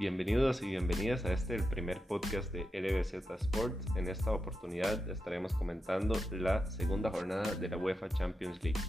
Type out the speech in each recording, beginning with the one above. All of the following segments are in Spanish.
Bienvenidos y bienvenidas a este, el primer podcast de LBZ Sports. En esta oportunidad estaremos comentando la segunda jornada de la UEFA Champions League.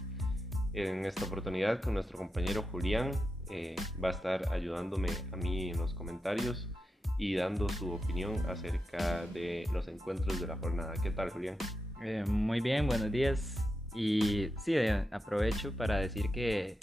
En esta oportunidad con nuestro compañero Julián eh, va a estar ayudándome a mí en los comentarios y dando su opinión acerca de los encuentros de la jornada. ¿Qué tal Julián? Eh, muy bien, buenos días. Y sí, eh, aprovecho para decir que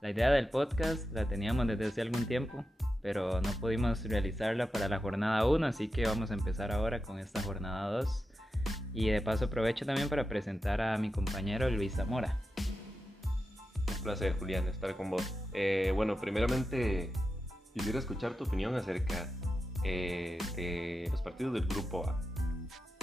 la idea del podcast la teníamos desde hace algún tiempo, pero no pudimos realizarla para la jornada 1, así que vamos a empezar ahora con esta jornada 2. Y de paso aprovecho también para presentar a mi compañero Luis Zamora. Un placer, Julián, estar con vos. Eh, bueno, primeramente quisiera escuchar tu opinión acerca eh, de los partidos del Grupo A.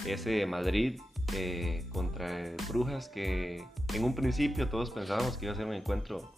Ese Madrid eh, contra Brujas que en un principio todos pensábamos que iba a ser un encuentro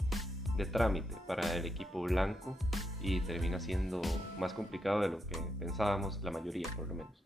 de trámite para el equipo blanco y termina siendo más complicado de lo que pensábamos la mayoría por lo menos.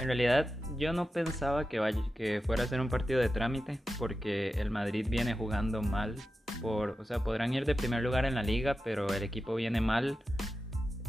En realidad yo no pensaba que, vaya, fuera a ser un partido de trámite porque el Madrid viene jugando mal. Por, o sea, podrán ir de primer lugar en la liga, pero el equipo viene mal.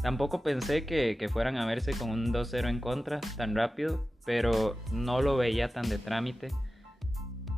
Tampoco pensé que fueran a verse con un 2-0 en contra tan rápido, pero no lo veía tan de trámite.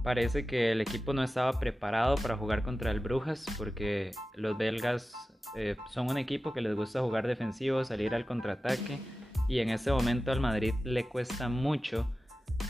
Parece que el equipo no estaba preparado para jugar contra el Brujas porque los belgas eh, son un equipo que les gusta jugar defensivo, salir al contraataque y en este momento al Madrid le cuesta mucho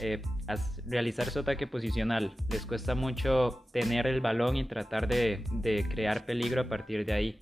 eh, realizar su ataque posicional, les cuesta mucho tener el balón y tratar de crear peligro a partir de ahí.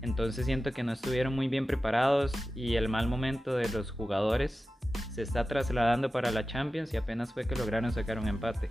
Entonces siento que no estuvieron muy bien preparados y el mal momento de los jugadores se está trasladando para la Champions y apenas fue que lograron sacar un empate.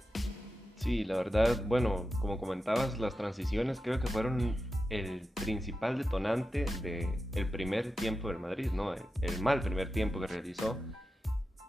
Sí, la verdad, bueno, como comentabas, las transiciones creo que fueron el principal detonante del primer tiempo del Madrid, ¿no? El, mal primer tiempo que realizó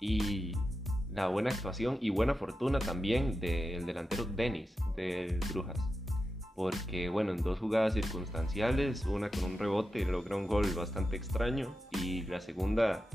y la buena actuación y buena fortuna también del delantero Denis del Brujas. Porque, bueno, en dos jugadas circunstanciales, una con un rebote logra un gol bastante extraño y la segunda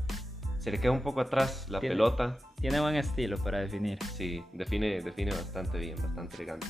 se le queda un poco atrás la pelota. Tiene buen estilo para definir. Sí, define, define bastante bien, bastante elegante.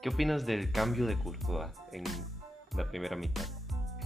¿Qué opinas del cambio de Courtois en la primera mitad?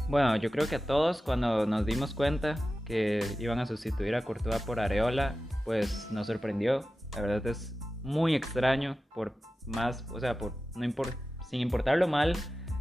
Bueno, yo creo que a todos cuando nos dimos cuenta que iban a sustituir a Courtois por Areola, pues nos sorprendió. La verdad es muy extraño por más, o sea, por no sin importar lo mal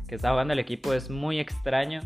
que está jugando el equipo, es muy extraño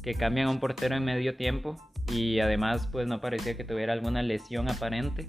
que cambien a un portero en medio tiempo y además pues no parecía que tuviera alguna lesión aparente.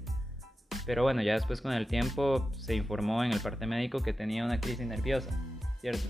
Pero bueno, ya después con el tiempo se informó en el parte médico que tenía una crisis nerviosa, ¿cierto?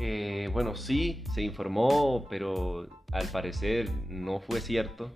Eh, bueno, sí, se informó, pero al parecer no fue cierto,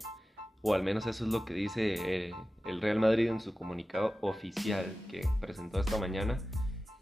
o al menos eso es lo que dice eh, el Real Madrid en su comunicado oficial que presentó esta mañana.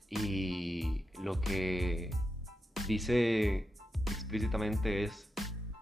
Y lo que dice explícitamente es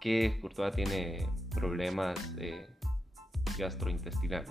que Courtois tiene problemas eh, gastrointestinales.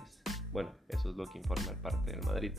Bueno, eso es lo que informa el parte del Madrid.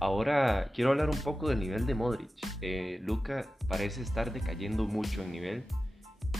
Ahora quiero hablar un poco del nivel de Modric. Eh, Luca parece estar decayendo mucho en nivel.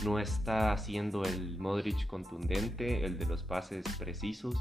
No está siendo el Modric contundente, el de los pases precisos,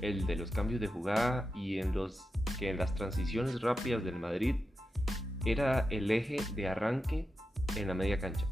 el de los cambios de jugada y en los que en las transiciones rápidas del Madrid era el eje de arranque en la media cancha.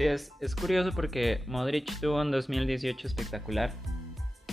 Sí, es, es curioso porque Modric tuvo un 2018 espectacular.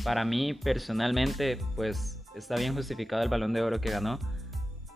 Para mí, personalmente, pues está bien justificado el balón de oro que ganó.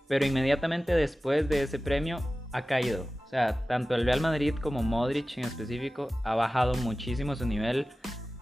Pero inmediatamente después de ese premio ha caído. O sea, tanto el Real Madrid como Modric en específico ha bajado muchísimo su nivel.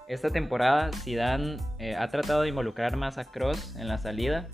Esta temporada Zidane eh, ha tratado de involucrar más a Cross en la salida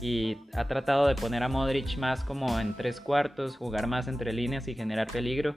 y ha tratado de poner a Modric más como en tres cuartos, jugar más entre líneas y generar peligro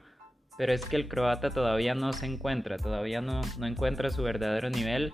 pero es que el croata todavía no se encuentra, todavía no, no encuentra su verdadero nivel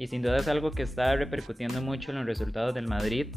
y sin duda es algo que está repercutiendo mucho en los resultados del Madrid.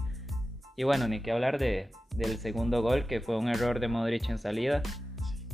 Y bueno, ni que hablar de, del segundo gol, que fue un error de Modric en salida.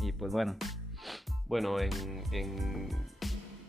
Y pues bueno. Bueno, en, en,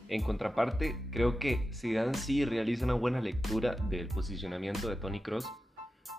en contraparte, creo que Zidane sí realiza una buena lectura del posicionamiento de Tony Cross,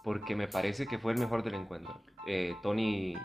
porque me parece que fue el mejor del encuentro. Eh, Tony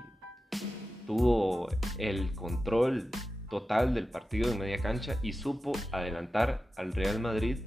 tuvo el control total del partido en media cancha y supo adelantar al Real Madrid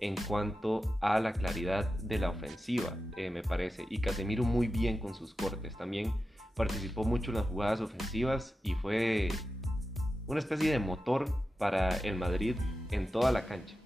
en cuanto a la claridad de la ofensiva, eh, me parece. Y Casemiro muy bien con sus cortes. También participó mucho en las jugadas ofensivas y fue una especie de motor para el Madrid en toda la cancha.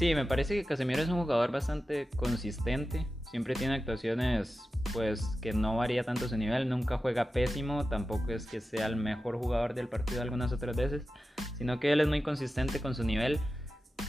Sí, me parece que Casemiro es un jugador bastante consistente. Siempre tiene actuaciones pues que no varía tanto su nivel, nunca juega pésimo, tampoco es que sea el mejor jugador del partido algunas otras veces, sino que él es muy consistente con su nivel.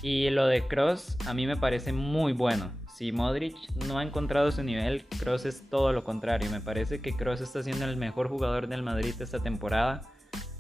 Y lo de Cross a mí me parece muy bueno. Si Modric no ha encontrado su nivel, Cross es todo lo contrario. Me parece que Cross está siendo el mejor jugador del Madrid esta temporada,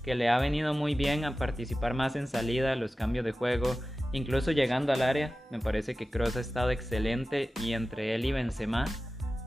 que le ha venido muy bien a participar más en salida, los cambios de juego, incluso llegando al área. Me parece que Cross ha estado excelente y entre él y Benzema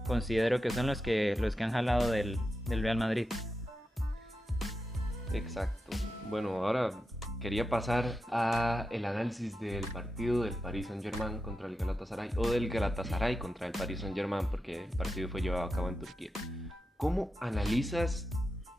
considero que son los que, los que han jalado del, del Real Madrid. Exacto. Bueno, ahora quería pasar a el análisis del partido del Paris Saint-Germain contra el Galatasaray o del Galatasaray contra el Paris Saint-Germain porque el partido fue llevado a cabo en Turquía. ¿Cómo analizas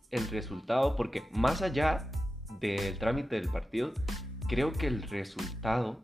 el resultado? Porque más allá del trámite del partido, creo que el resultado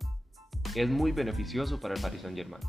es muy beneficioso para el Paris Saint-Germain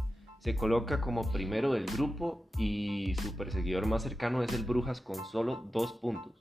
se coloca como primero del grupo y su perseguidor más cercano es el Brujas con solo dos puntos.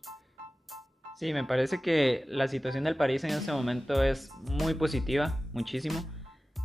Sí, me parece que la situación del París en este momento es muy positiva, muchísimo.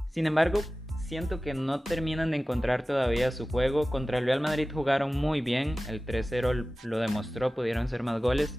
Sin embargo, siento que no terminan de encontrar todavía su juego. Contra el Real Madrid jugaron muy bien, el 3-0 lo demostró, pudieron ser más goles.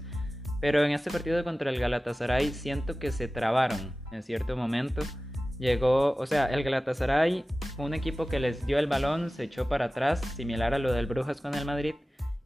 Pero en este partido contra el Galatasaray siento que se trabaron en cierto momento. Llegó, o sea, el Galatasaray un equipo que les dio el balón, se echó para atrás, similar a lo del Brujas con el Madrid.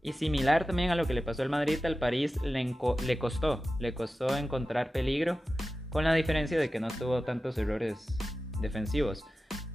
Y similar también a lo que le pasó al Madrid, al París le, le costó, le costó encontrar peligro, con la diferencia de que no tuvo tantos errores defensivos.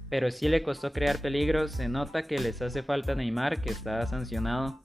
Pero sí le costó crear peligro, se nota que les hace falta Neymar, que está sancionado.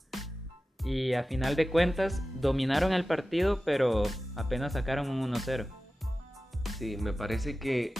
Y a final de cuentas, dominaron el partido, pero apenas sacaron un 1-0. Sí, me parece que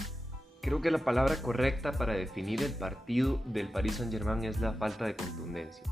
Creo que la palabra correcta para definir el partido del Paris Saint-Germain es la falta de contundencia.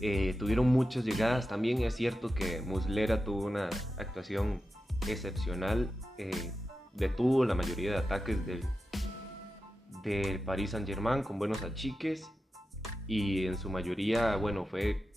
Eh, tuvieron muchas llegadas, también es cierto que Muslera tuvo una actuación excepcional, eh, detuvo la mayoría de ataques del, del Paris Saint-Germain con buenos achiques y en su mayoría, bueno, fue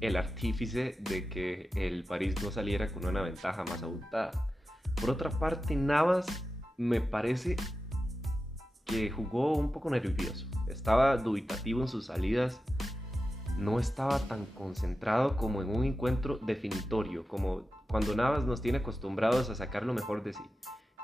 el artífice de que el París no saliera con una ventaja más abultada. Por otra parte, Navas me parece que jugó un poco nervioso. Estaba dubitativo en sus salidas. No estaba tan concentrado como en un encuentro definitorio, como cuando Navas nos tiene acostumbrados a sacar lo mejor de sí.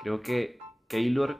Creo que Keylor,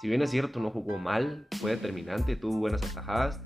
si bien es cierto, no jugó mal, fue determinante, tuvo buenas atajadas.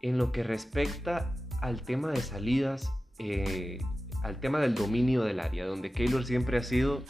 En lo que respecta al tema de salidas, eh, al tema del dominio del área, donde Keylor siempre ha sido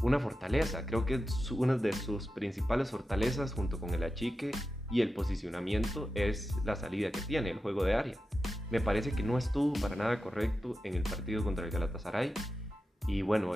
una fortaleza. Creo que una de sus principales fortalezas junto con el achique y el posicionamiento es la salida que tiene, el juego de área. Me parece que no estuvo para nada correcto en el partido contra el Galatasaray. Y bueno,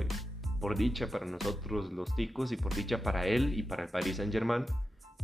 por dicha para nosotros los ticos y por dicha para él y para el Paris Saint Germain,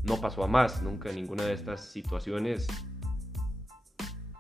no pasó a más. Nunca ninguna de estas situaciones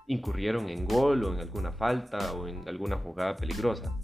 incurrieron en gol o en alguna falta o en alguna jugada peligrosa.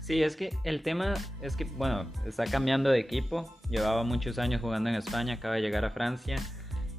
Sí, es que el tema es que, bueno, está cambiando de equipo. Llevaba muchos años jugando en España, acaba de llegar a Francia.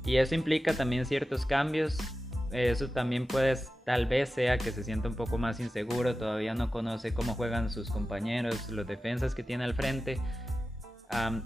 Y eso implica también ciertos cambios. Eso también puede, tal vez sea que se sienta un poco más inseguro, todavía no conoce cómo juegan sus compañeros, los defensas que tiene al frente.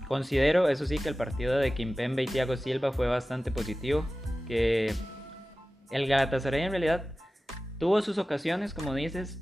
considero, eso sí, que el partido de Kimpembe y Thiago Silva fue bastante positivo. Que el Galatasaray en realidad tuvo sus ocasiones, como dices,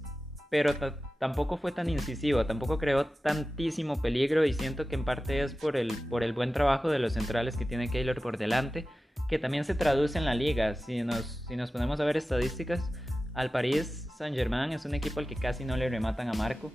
pero tampoco fue tan incisivo, tampoco creó tantísimo peligro y siento que en parte es por el, por el buen trabajo de los centrales que tiene Keylor por delante, que también se traduce en la liga. Si nos, si nos ponemos a ver estadísticas, al París Saint-Germain es un equipo al que casi no le rematan a Marco.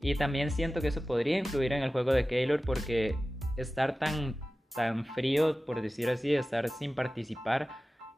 Y también siento que eso podría influir en el juego de Keylor porque estar tan, tan frío, por decir así, estar sin participar,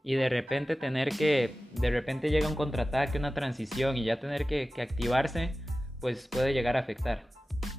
y de repente tener que, de repente llega un contraataque, una transición y ya tener que, activarse, pues puede llegar a afectar.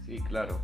Sí, claro.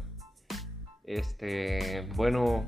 Este, bueno,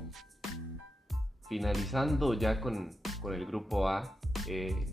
finalizando ya con, el grupo A, eh,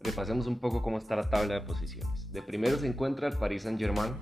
repasemos un poco cómo está la tabla de posiciones. De primero se encuentra el Paris Saint Germain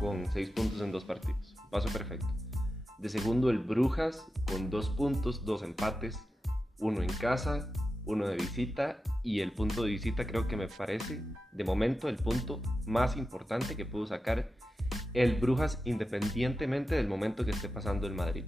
con 6 puntos en dos partidos, paso perfecto. De segundo el Brujas con 2 puntos, 2 empates, uno en casa uno de visita y el punto de visita creo que me parece de momento el punto más importante que pudo sacar el Brujas independientemente del momento que esté pasando el Madrid.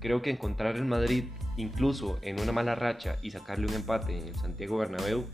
Creo que encontrar el Madrid incluso en una mala racha y sacarle un empate en el Santiago Bernabéu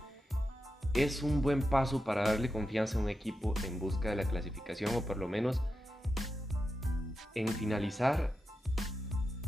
es un buen paso para darle confianza a un equipo en busca de la clasificación o por lo menos en finalizar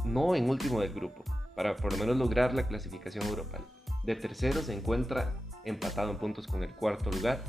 no en último del grupo, para por lo menos lograr la clasificación europea. De tercero se encuentra empatado en puntos con el cuarto lugar,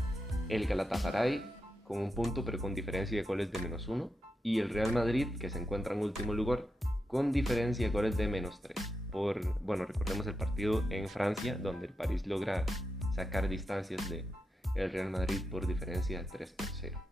el Galatasaray con un punto pero con diferencia de goles de menos uno, y el Real Madrid que se encuentra en último lugar con diferencia de goles de menos tres. Por, bueno, recordemos el partido en Francia donde el París logra sacar distancias de Real Madrid por diferencia de 3 por 0.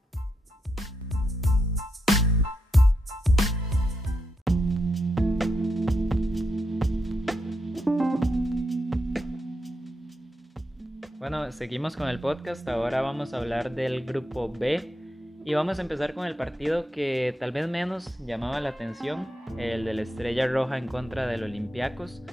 Bueno, seguimos con el podcast. Ahora vamos a hablar del grupo B y vamos a empezar con el partido que tal vez menos llamaba la atención, el de la Estrella Roja en contra del Olympiacos,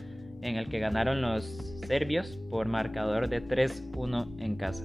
en el que ganaron los serbios por marcador de 3-1 en casa.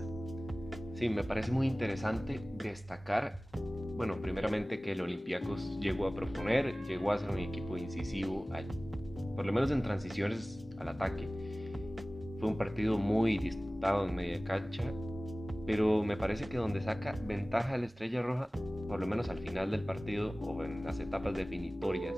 Sí, me parece muy interesante destacar, bueno, primeramente que el Olympiacos llegó a proponer, llegó a ser un equipo incisivo, por lo menos en transiciones al ataque. Fue un partido muy en media cancha, pero me parece que donde saca ventaja la Estrella Roja, por lo menos al final del partido o en las etapas definitorias,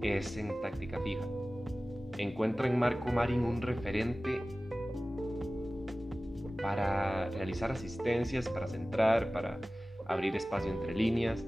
es en táctica fija. Encuentra en Marco Marín un referente para realizar asistencias, para centrar, para abrir espacio entre líneas.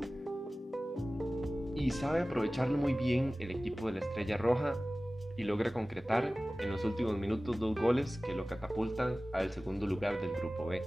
Y sabe aprovecharlo muy bien el equipo de la Estrella Roja y logra concretar en los últimos minutos dos goles que lo catapultan al segundo lugar del grupo B.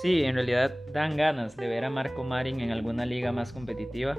Sí, en realidad dan ganas de ver a Marco Marin en alguna liga más competitiva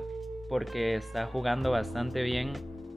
porque está jugando bastante bien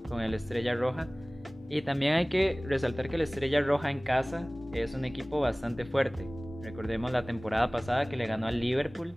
con el Estrella Roja. Y también hay que resaltar que el Estrella Roja en casa es un equipo bastante fuerte. Recordemos la temporada pasada que le ganó al Liverpool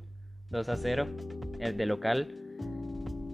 2 a 0, el de local.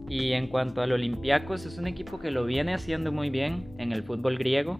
Y en cuanto al Olympiacos, es un equipo que lo viene haciendo muy bien en el fútbol griego.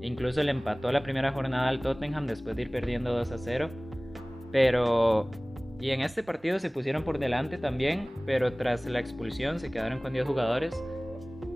Incluso le empató la primera jornada al Tottenham después de ir perdiendo 2 a 0. Pero. Y en este partido se pusieron por delante también, pero tras la expulsión se quedaron con 10 jugadores.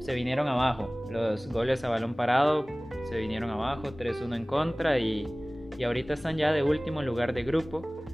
Se vinieron abajo. Los goles a balón parado se vinieron abajo, 3-1 en contra y, y ahorita están ya de último lugar de grupo.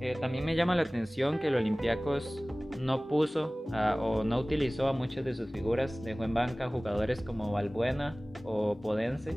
Eh, también me llama la atención que el Olympiacos no puso o no utilizó a muchas de sus figuras, dejó en banca jugadores como Valbuena o Podense.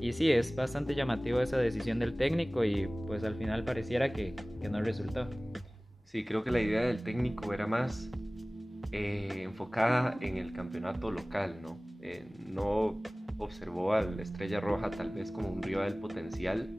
Y sí, es bastante llamativo esa decisión del técnico y pues al final pareciera que, no resultó. Sí, creo que la idea del técnico era más eh, enfocada en el campeonato local, ¿no? Eh, no observó a la Estrella Roja tal vez como un rival potencial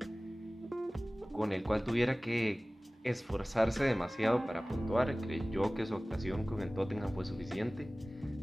con el cual tuviera que esforzarse demasiado para puntuar. Creyó que su actuación con el Tottenham fue suficiente.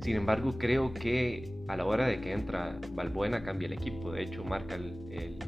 Sin embargo, creo que a la hora de que entra Balbuena cambia el equipo. De hecho, marca el,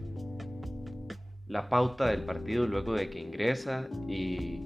la pauta del partido luego de que ingresa y,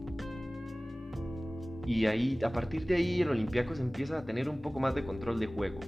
y ahí, a partir de ahí el Olympiacos empieza a tener un poco más de control de juego.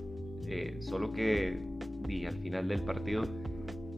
Eh, solo que al final del partido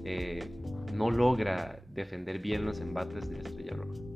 eh, no logra defender bien los embates de la Estrella Roja.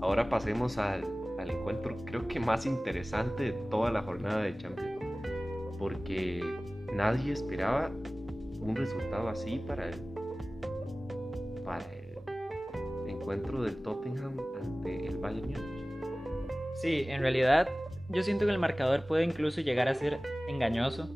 Ahora pasemos al, encuentro creo que más interesante de toda la jornada de Champions. Porque nadie esperaba un resultado así para el, para el encuentro del Tottenham ante el Bayern Múnich. Sí, en realidad yo siento que el marcador puede incluso llegar a ser engañoso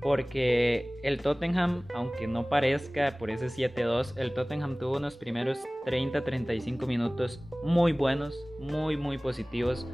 porque el Tottenham, aunque no parezca por ese 7-2, el Tottenham tuvo unos primeros 30-35 minutos muy buenos, muy muy positivos.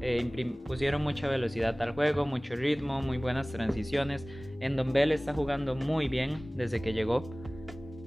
Eh, pusieron mucha velocidad al juego, mucho ritmo, muy buenas transiciones. Endombele está jugando muy bien desde que llegó.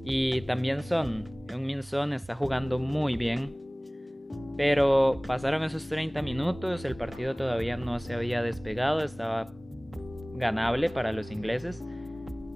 Y también Son, Min Son está jugando muy bien. Pero pasaron esos 30 minutos, el partido todavía no se había despegado, estaba ganable para los ingleses.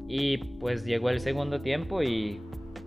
Y pues llegó el segundo tiempo y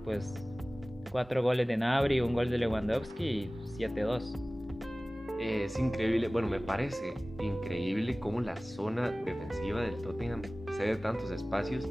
pues cuatro goles de Nabri, un gol de Lewandowski y 7-2. Es increíble, bueno, me parece increíble cómo la zona defensiva del Tottenham cede tantos espacios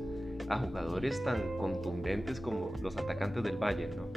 a jugadores tan contundentes como los atacantes del Bayern, ¿no?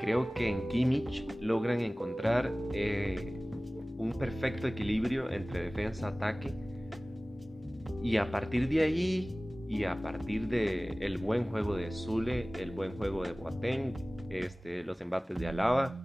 Creo que en Kimmich logran encontrar eh, un perfecto equilibrio entre defensa-ataque. Y a partir de ahí, y a partir del el buen juego de Zule, el buen juego de Boateng, este, los embates de Alaba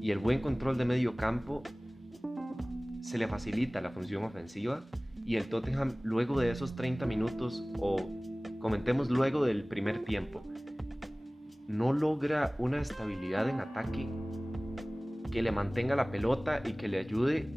y el buen control de medio campo, se le facilita la función ofensiva y el Tottenham luego de esos 30 minutos o comentemos luego del primer tiempo no logra una estabilidad en ataque que le mantenga la pelota y que le ayude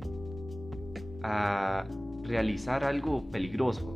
a realizar algo peligroso.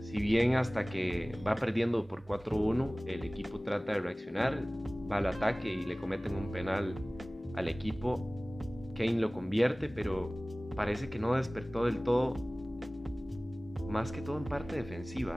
Si bien hasta que va perdiendo por 4-1, el equipo trata de reaccionar, va al ataque y le cometen un penal al equipo, Kane lo convierte, pero parece que no despertó del todo, más que todo en parte defensiva.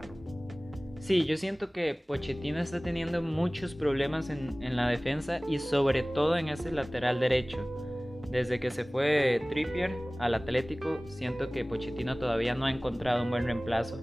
Sí, yo siento que Pochettino está teniendo muchos problemas en, la defensa y sobre todo en ese lateral derecho. Desde que se fue Trippier al Atlético, siento que Pochettino todavía no ha encontrado un buen reemplazo.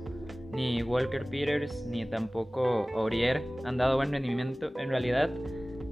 Ni Walker Peters ni tampoco Aurier han dado buen rendimiento. En realidad,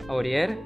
Aurier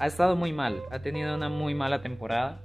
ha estado muy mal, ha tenido una muy mala temporada.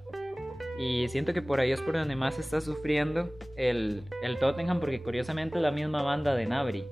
Y siento que por ahí es por donde más está sufriendo el, el Tottenham, porque curiosamente es la misma banda de Nabri.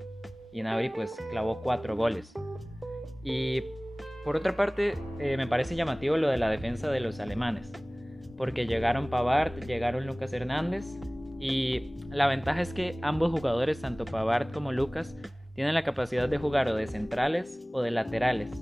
Y Nabri pues clavó cuatro goles. Y por otra parte, eh, me parece llamativo lo de la defensa de los alemanes. Porque llegaron Pavard, llegaron Lucas Hernández. Y la ventaja es que ambos jugadores, tanto Pavard como Lucas, tienen la capacidad de jugar o de centrales o de laterales.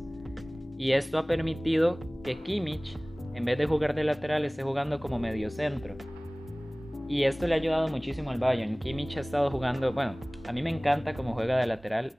Y esto ha permitido que Kimmich en vez de jugar de lateral, esté jugando como medio centro. Y esto le ha ayudado muchísimo al Bayern. Kimmich ha estado jugando, bueno, a mí me encanta cómo juega de lateral,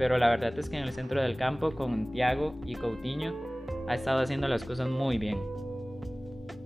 pero la verdad es que en el centro del campo con Thiago y Coutinho ha estado haciendo las cosas muy bien.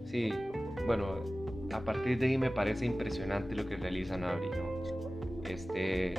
Sí, bueno, a partir de ahí me parece impresionante lo que realiza Nabri, Este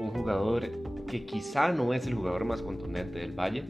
un jugador que quizá no es el jugador más contundente del Bayern,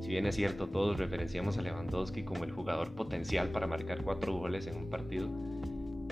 si bien es cierto, todos referenciamos a Lewandowski como el jugador potencial para marcar cuatro goles en un partido,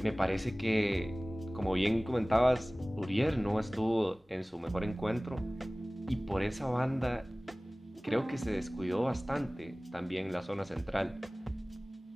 me parece que, como bien comentabas, Uriel no estuvo en su mejor encuentro y por esa banda creo que se descuidó bastante también la zona central.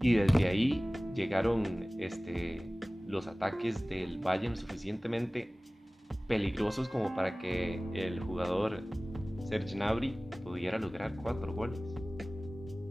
Y desde ahí llegaron este, los ataques del Bayern suficientemente peligrosos como para que el jugador Serge Gnabry pudiera lograr cuatro goles.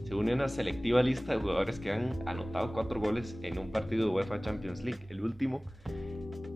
Se une una selectiva lista de jugadores que han anotado cuatro goles en un partido de UEFA Champions League. El último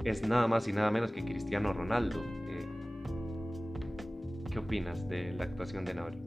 es nada más y nada menos que Cristiano Ronaldo. Eh, ¿Qué opinas de la actuación de Gnabry?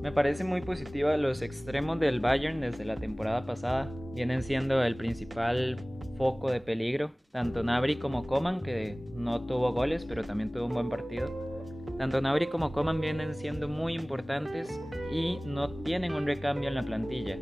Me parece muy positiva. Los extremos del Bayern desde la temporada pasada vienen siendo el principal foco de peligro. Tanto Gnabry como Coman, que no tuvo goles, pero también tuvo un buen partido tanto Nabri como Coman vienen siendo muy importantes y no tienen un recambio en la plantilla.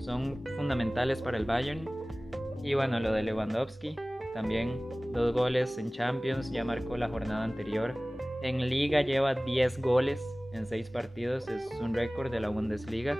Son fundamentales para el Bayern. Y bueno, lo de Lewandowski, también dos goles en Champions, ya marcó la jornada anterior. En Liga lleva 10 goles en 6 partidos, es un récord de la Bundesliga.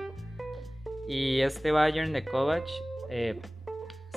Y este Bayern de Kovac eh,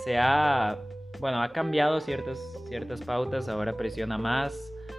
se ha, bueno, ha cambiado ciertas, ciertas pautas, ahora presiona más,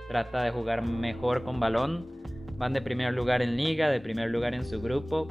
trata de jugar mejor con balón. Van de primer lugar en liga, de primer lugar en su grupo.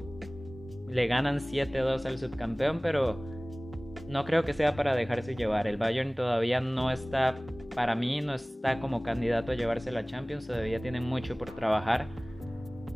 Le ganan 7-2 al subcampeón, pero no creo que sea para dejarse llevar. El Bayern todavía no está, para mí, no está como candidato a llevarse la Champions. Todavía tiene mucho por trabajar.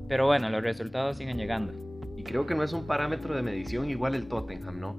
Pero bueno, los resultados siguen llegando. Y creo que no es un parámetro de medición igual el Tottenham, ¿no?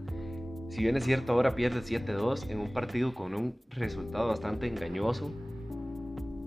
Si bien es cierto, ahora pierde 7-2 en un partido con un resultado bastante engañoso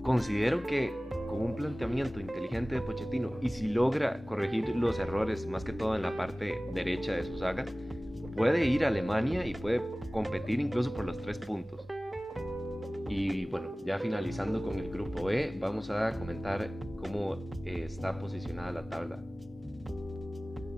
Considero que con un planteamiento inteligente de Pochettino y si logra corregir los errores más que todo en la parte derecha de su saga, puede ir a Alemania y puede competir incluso por los tres puntos. Y bueno, ya finalizando con el grupo B, vamos a comentar cómo eh, está posicionada la tabla.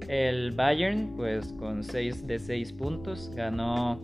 El Bayern, pues con 6 de 6 puntos, ganó.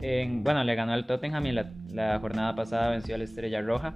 En, bueno, le ganó al Tottenham y la, la jornada pasada venció a la Estrella Roja.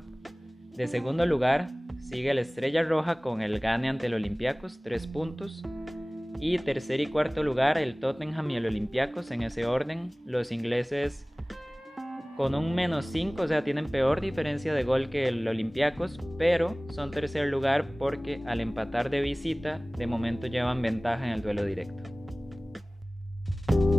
De segundo lugar sigue la Estrella Roja con el gane ante el Olympiacos, 3 puntos. Y tercer y cuarto lugar, el Tottenham y el Olympiacos en ese orden. Los ingleses con un menos 5, o sea, tienen peor diferencia de gol que el Olympiacos, pero son tercer lugar porque al empatar de visita, de momento llevan ventaja en el duelo directo.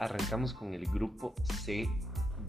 Arrancamos con el grupo C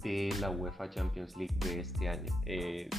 de la UEFA Champions League de este año. Eh,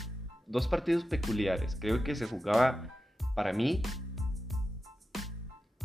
dos partidos peculiares. Creo que se jugaba, para mí,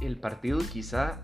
el partido quizá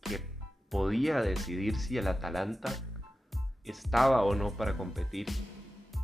que podía decidir si el Atalanta estaba o no para competir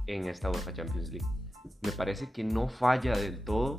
en esta UEFA Champions League. Me parece que no falla del todo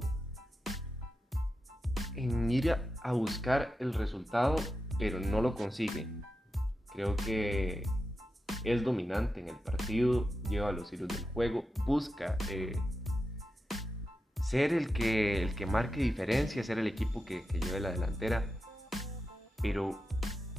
en ir a buscar el resultado, pero no lo consigue. Creo que es dominante en el partido, lleva los hilos del juego, busca eh, ser el que, el que marque diferencia, ser el equipo que, que lleve la delantera, pero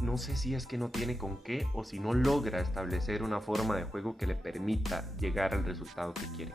no sé si es que no tiene con qué o si no logra establecer una forma de juego que le permita llegar al resultado que quiere.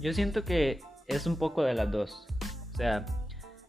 Yo siento que es un poco de las dos. O sea,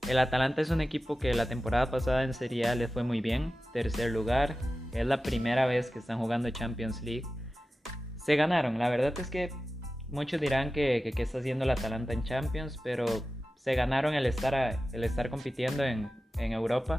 el Atalanta es un equipo que la temporada pasada en Serie A les fue muy bien, tercer lugar, es la primera vez que están jugando Champions League. Se ganaron, la verdad es que muchos dirán que, que, está haciendo el Atalanta en Champions, pero se ganaron el estar, el estar compitiendo en, en Europa.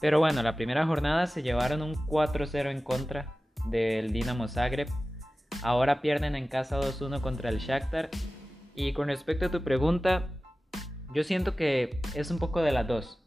Pero bueno, la primera jornada se llevaron un 4-0 en contra del Dinamo Zagreb. Ahora pierden en casa 2-1 contra el Shakhtar. Y con respecto a tu pregunta, yo siento que es un poco de las dos.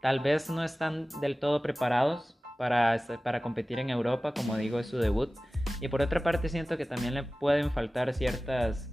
Tal vez no están del todo preparados para, para competir en Europa, como digo, es su debut. Y por otra parte siento que también le pueden faltar ciertas,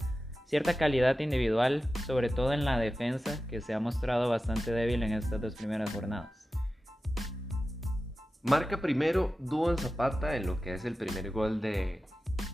cierta calidad individual, sobre todo en la defensa, que se ha mostrado bastante débil en estas dos primeras jornadas. Marca primero Duan Zapata en lo que es el primer gol de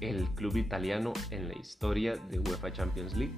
el club italiano en la historia de UEFA Champions League.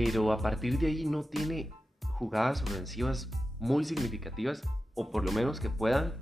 Pero a partir de ahí no tiene jugadas ofensivas muy significativas o por lo menos que puedan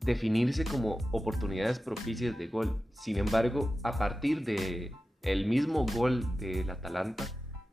definirse como oportunidades propicias de gol. Sin embargo, a partir de el mismo gol del Atalanta,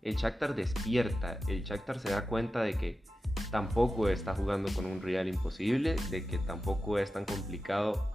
el Shakhtar despierta, el Shakhtar se da cuenta de que tampoco está jugando con un Real imposible, de que tampoco es tan complicado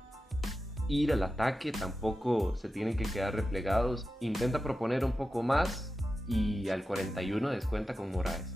ir al ataque, tampoco se tienen que quedar replegados, intenta proponer un poco más y al 41 descuenta con Moraes.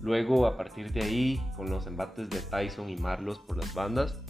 Luego, a partir de ahí, con los embates de Tyson y Marlos por las bandas,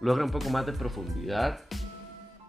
logra un poco más de profundidad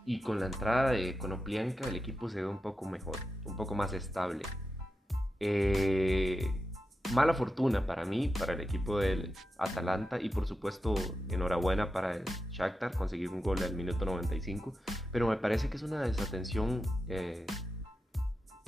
y con la entrada de Konoplianka el equipo se ve un poco mejor, un poco más estable. Eh, mala fortuna para mí, para el equipo del Atalanta y por supuesto enhorabuena para el Shakhtar conseguir un gol al minuto 95, pero me parece que es una desatención eh,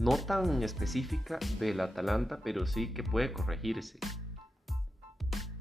no tan específica del Atalanta, pero sí que puede corregirse.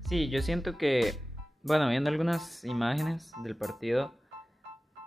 Sí, yo siento que, bueno, viendo algunas imágenes del partido,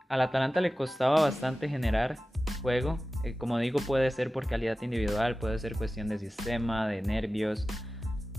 al Atalanta le costaba bastante generar juego. Eh, como digo, puede ser por calidad individual, puede ser cuestión de sistema, de nervios.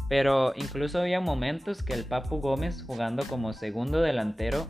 Pero incluso había momentos que el Papu Gómez, jugando como segundo delantero,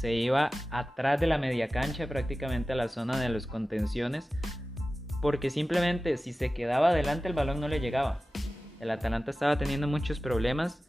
se iba atrás de la media cancha, prácticamente a la zona de los contenciones, porque simplemente si se quedaba adelante el balón no le llegaba. El Atalanta estaba teniendo muchos problemas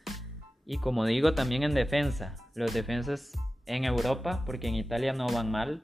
y como digo también en defensa. Los defensas en Europa, porque en Italia no van mal,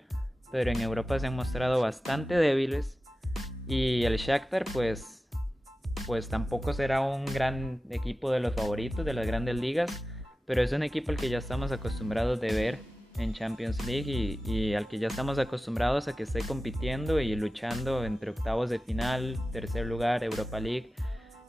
pero en Europa se han mostrado bastante débiles y el Shakhtar pues pues tampoco será un gran equipo de los favoritos de las grandes ligas, pero es un equipo al que ya estamos acostumbrados de ver en Champions League y, al que ya estamos acostumbrados a que esté compitiendo y luchando entre octavos de final, tercer lugar, Europa League,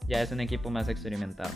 ya es un equipo más experimentado.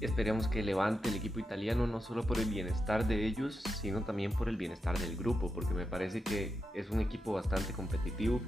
Esperemos que levante el equipo italiano no solo por el bienestar de ellos, sino también por el bienestar del grupo, porque me parece que es un equipo bastante competitivo,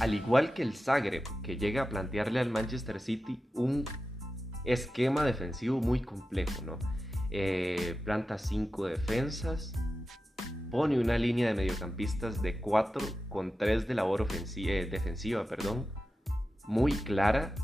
al igual que el Zagreb, que llega a plantearle al Manchester City un esquema defensivo muy complejo, ¿no? Eh, planta 5 defensas, pone una línea de mediocampistas de 4 con 3 de labor eh, defensiva, perdón, muy clara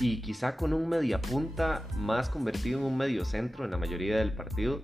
y quizá con un mediapunta más convertido en un medio centro en la mayoría del partido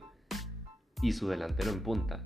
y su delantero en punta.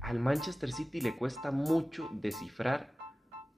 Al Manchester City le cuesta mucho descifrar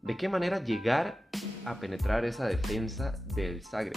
de qué manera llegar a penetrar esa defensa del Zagreb.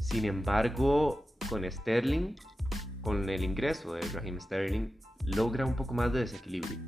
Sin embargo, con Sterling, con el ingreso de Raheem Sterling, logra un poco más de desequilibrio.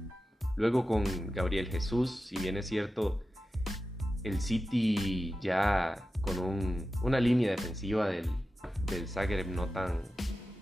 Luego con Gabriel Jesús, si bien es cierto, el City ya con una línea defensiva del, del Zagreb no tan,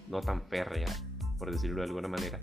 no tan férrea, por decirlo de alguna manera,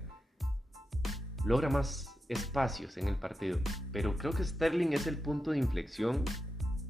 logra más espacios en el partido. Pero creo que Sterling es el punto de inflexión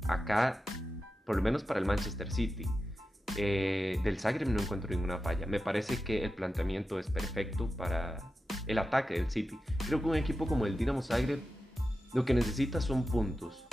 acá, por lo menos para el Manchester City. Eh, del Zagreb no encuentro ninguna falla. Me parece que el planteamiento es perfecto para el ataque del City. Creo que un equipo como el Dinamo Zagreb lo que necesita son puntos,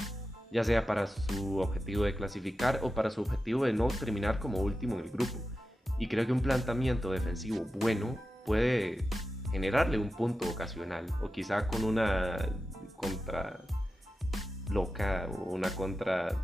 ya sea para su objetivo de clasificar o para su objetivo de no terminar como último en el grupo. Y creo que un planteamiento defensivo bueno puede generarle un punto ocasional o quizá con una contra loca o una contra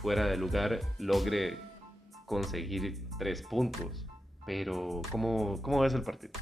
fuera de lugar logre conseguir tres puntos. Pero, ¿cómo, cómo ves el partido?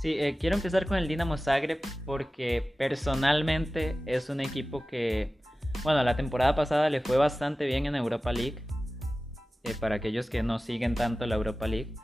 Sí, eh, quiero empezar con el Dinamo Zagreb porque personalmente es un equipo que, bueno, la temporada pasada le fue bastante bien en Europa League, eh, para aquellos que no siguen tanto la Europa League.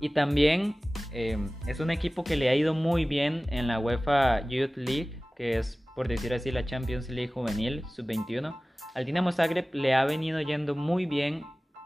Y también eh, es un equipo que le ha ido muy bien en la UEFA Youth League, que es por decir así la Champions League juvenil sub-21. Al Dinamo Zagreb le ha venido yendo muy bien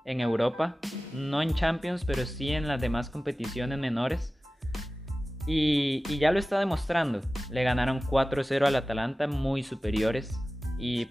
en Europa, no en Champions, pero sí en las demás competiciones menores. Y, y ya lo está demostrando. Le ganaron 4-0 al Atalanta, muy superiores. Y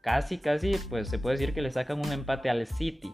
casi, casi, pues se puede decir que le sacan un empate al City.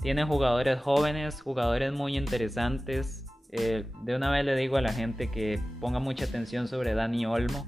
Tiene jugadores jóvenes, jugadores muy interesantes. Eh, de una vez le digo a la gente que ponga mucha atención sobre Dani Olmo.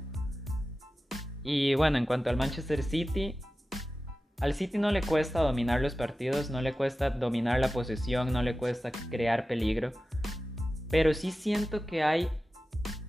Y bueno, en cuanto al Manchester City, al City no le cuesta dominar los partidos, no le cuesta dominar la posesión, no le cuesta crear peligro. Pero sí siento que hay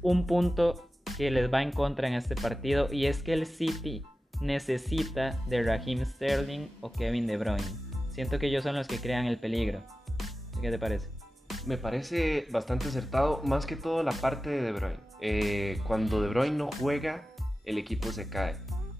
un punto que les va en contra en este partido y es que el City necesita de Raheem Sterling o Kevin De Bruyne. Siento que ellos son los que crean el peligro. ¿Qué te parece? Me parece bastante acertado, más que todo la parte de De Bruyne. Eh, cuando De Bruyne no juega, el equipo se cae.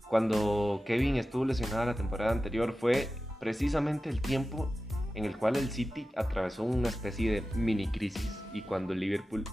Cuando Kevin estuvo lesionado la temporada anterior fue precisamente el tiempo en el cual el City atravesó una especie de mini crisis y cuando Liverpool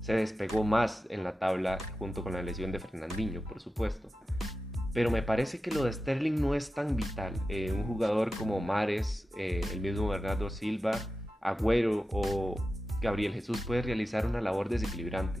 se despegó más en la tabla junto con la lesión de Fernandinho, por supuesto. Pero me parece que lo de Sterling no es tan vital. Eh, un jugador como Mares, eh, el mismo Bernardo Silva, Agüero o Gabriel Jesús puede realizar una labor desequilibrante.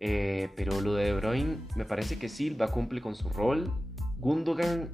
Eh, pero lo de De Bruyne me parece que Silva cumple con su rol. Gundogan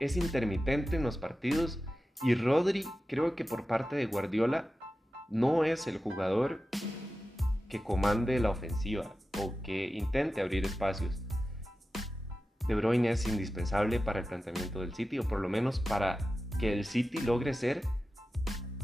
es intermitente en los partidos. Y Rodri creo que por parte de Guardiola no es el jugador que comande la ofensiva o que intente abrir espacios. De Bruyne es indispensable para el planteamiento del City o por lo menos para que el City logre ser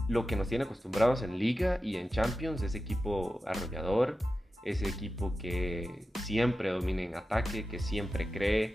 lo que nos tiene acostumbrados en Liga y en Champions, ese equipo arrollador, ese equipo que siempre domina en ataque, que siempre cree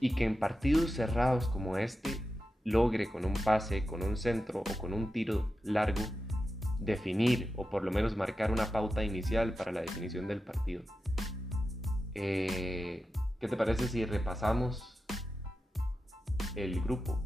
y que en partidos cerrados como este logre con un pase, con un centro o con un tiro largo definir o por lo menos marcar una pauta inicial para la definición del partido. Eh, ¿Qué te parece si repasamos el grupo,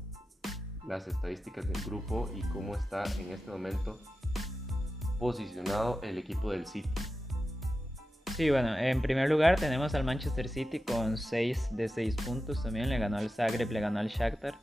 las estadísticas del grupo y cómo está en este momento posicionado el equipo del City? Sí, bueno, en primer lugar tenemos al Manchester City con 6 de 6 puntos también, le ganó al Zagreb, le ganó al Shakhtar.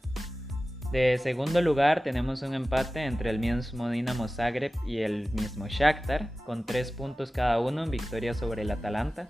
De segundo lugar tenemos un empate entre el mismo Dinamo Zagreb y el mismo Shakhtar, con 3 puntos cada uno en victoria sobre el Atalanta.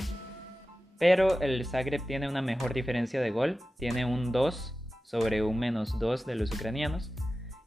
Pero el Zagreb tiene una mejor diferencia de gol, tiene un 2 sobre un menos 2 de los ucranianos.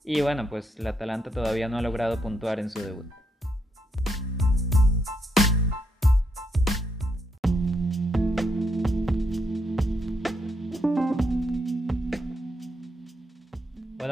Y bueno, pues el Atalanta todavía no ha logrado puntuar en su debut.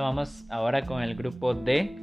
Vamos ahora con el grupo D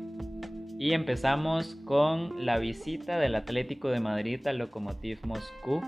y empezamos con la visita del Atlético de Madrid al Lokomotiv Moscú.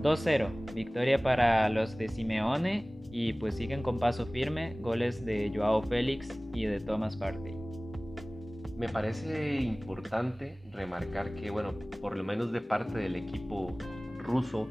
2-0, victoria para los de Simeone y pues siguen con paso firme, goles de Joao Félix y de Thomas Partey. Me parece importante remarcar que, bueno, por lo menos de parte del equipo ruso,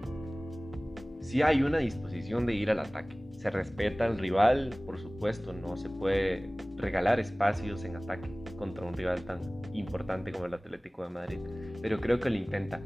sí hay una disposición de ir al ataque se respeta al rival, por supuesto, no se puede regalar espacios en ataque contra un rival tan importante como el Atlético de Madrid, pero creo que lo intenta.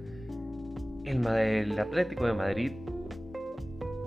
El, Atlético de Madrid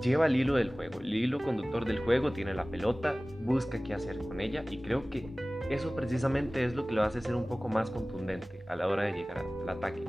lleva el hilo del juego, el hilo conductor del juego, tiene la pelota, busca qué hacer con ella y creo que eso precisamente es lo que lo hace ser un poco más contundente a la hora de llegar al ataque.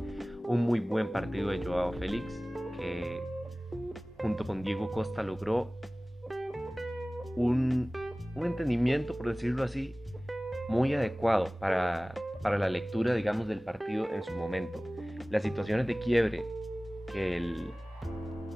Un muy buen partido de Joao Félix, que junto con Diego Costa logró un, un entendimiento, por decirlo así, muy adecuado para, para la lectura, digamos, del partido en su momento. Las situaciones de quiebre que el,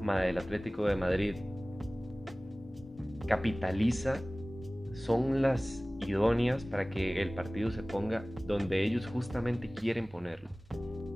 el Atlético de Madrid capitaliza son las idóneas para que el partido se ponga donde ellos justamente quieren ponerlo.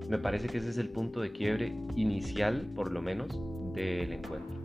Me parece que ese es el punto de quiebre inicial, por lo menos, del encuentro.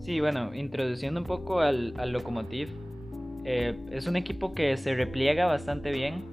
Sí, bueno, introduciendo un poco al, al Lokomotiv, eh, es un equipo que se repliega bastante bien.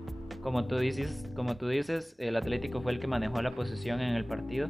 Como tú, dices, como tú dices, el Atlético fue el que manejó la posición en el partido.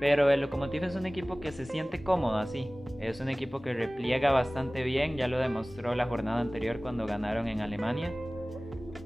Pero el Lokomotiv es un equipo que se siente cómodo así. Es un equipo que repliega bastante bien, ya lo demostró la jornada anterior cuando ganaron en Alemania.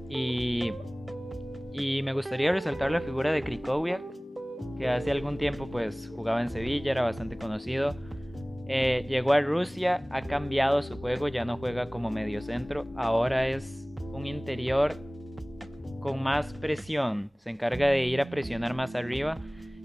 Y, y me gustaría resaltar la figura de Krikowiak, que hace algún tiempo pues jugaba en Sevilla, era bastante conocido. Eh, llegó a Rusia, ha cambiado su juego, ya no juega como medio centro, ahora es un interior con más presión, se encarga de ir a presionar más arriba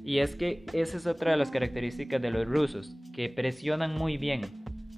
y es que esa es otra de las características de los rusos, que presionan muy bien.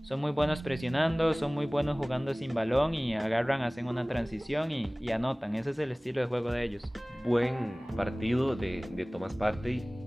Son muy buenos presionando, son muy buenos jugando sin balón y agarran, hacen una transición y, anotan. Ese es el estilo de juego de ellos. Buen partido de, de Tomás Partey.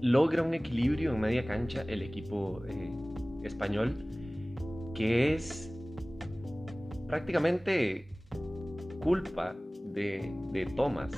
Logra un equilibrio en media cancha el equipo eh, español, que es prácticamente culpa de, de Tomás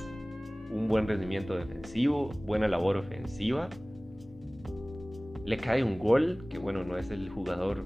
un buen rendimiento defensivo, buena labor ofensiva. Le cae un gol, que bueno, no es el jugador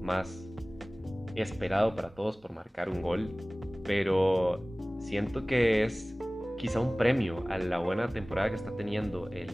más esperado para todos por marcar un gol, pero siento que es quizá un premio a la buena temporada que está teniendo el,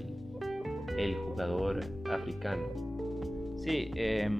el jugador africano. Sí, em,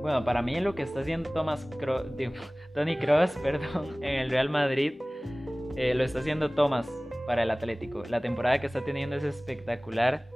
bueno, para mí lo que está haciendo Thomas Tony Cross perdón, en el Real Madrid eh, lo está haciendo Thomas para el Atlético. La temporada que está teniendo es espectacular.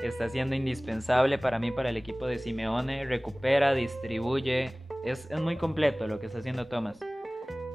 Está siendo indispensable para mí, para el equipo de Simeone. Recupera, distribuye. Es, es muy completo lo que está haciendo Thomas.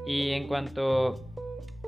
Y en cuanto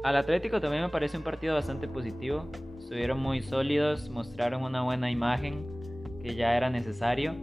al Atlético, también me parece un partido bastante positivo. Estuvieron muy sólidos, mostraron una buena imagen que ya era necesario.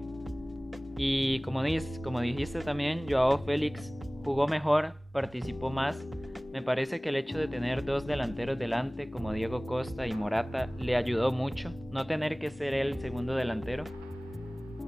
Y como, dijiste también, Joao Félix jugó mejor, participó más me parece que el hecho de tener dos delanteros delante como Diego Costa y Morata le ayudó mucho, no tener que ser el segundo delantero.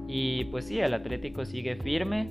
Y pues sí, el Atlético sigue firme,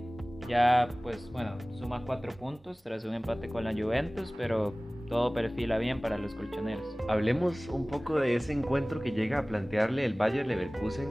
ya pues bueno, suma cuatro puntos tras un empate con la Juventus, pero todo perfila bien para los colchoneros. Hablemos un poco de ese encuentro que llega a plantearle el Bayer Leverkusen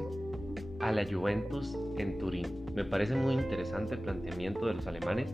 a la Juventus en Turín. Me parece muy interesante el planteamiento de los alemanes.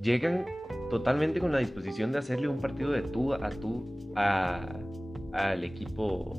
Llegan totalmente con la disposición de hacerle un partido de tú a tú al equipo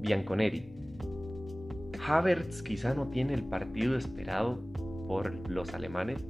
Bianconeri. Havertz quizá no tiene el partido esperado por los alemanes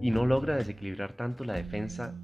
y no logra desequilibrar tanto la defensa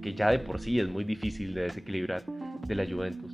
que ya de por sí es muy difícil de desequilibrar de la Juventus.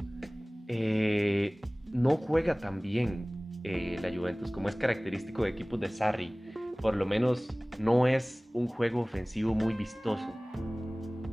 Eh, no juega tan bien eh, la Juventus como es característico de equipos de Sarri por lo menos no es un juego ofensivo muy vistoso,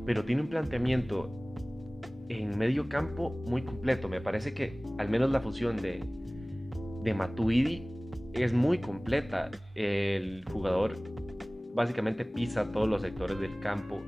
pero tiene un planteamiento en medio campo muy completo. Me parece que al menos la fusión de, de Matuidi es muy completa. El jugador básicamente pisa todos los sectores del campo,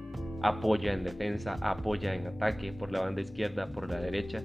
apoya en defensa, apoya en ataque por la banda izquierda, por la derecha,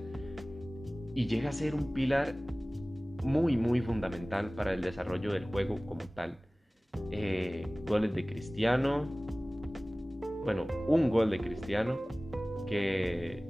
y llega a ser un pilar muy, muy fundamental para el desarrollo del juego como tal. Eh, goles de Cristiano, bueno, un gol de Cristiano que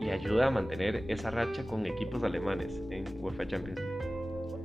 le ayuda a mantener esa racha con equipos alemanes en UEFA Champions.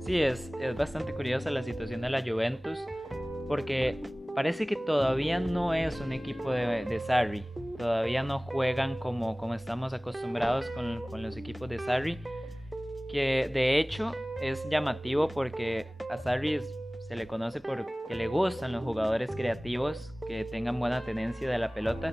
Sí, es, es bastante curiosa la situación de la Juventus porque parece que todavía no es un equipo de, de Sarri, todavía no juegan como, como estamos acostumbrados con, con los equipos de Sarri, que de hecho es llamativo porque a Sarri se le conoce porque le gustan los jugadores creativos que tengan buena tenencia de la pelota.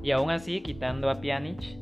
Y aún así, quitando a Pjanic,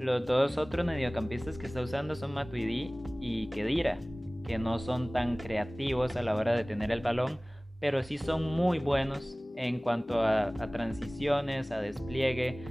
los dos otros mediocampistas que está usando son Matuidi y Kedira, que no son tan creativos a la hora de tener el balón, pero sí son muy buenos en cuanto a, transiciones, a despliegue.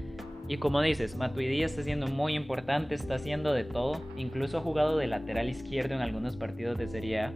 Y como dices, Matuidi está siendo muy importante, está haciendo de todo, incluso ha jugado de lateral izquierdo en algunos partidos de Serie A.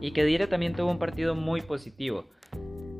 Y que Dire también tuvo un partido muy positivo.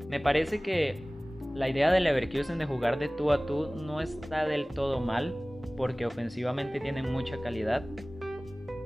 Me parece que la idea de Leverkusen de jugar de tú a tú no está del todo mal, porque ofensivamente tienen mucha calidad,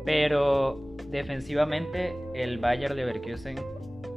pero defensivamente el Bayern Leverkusen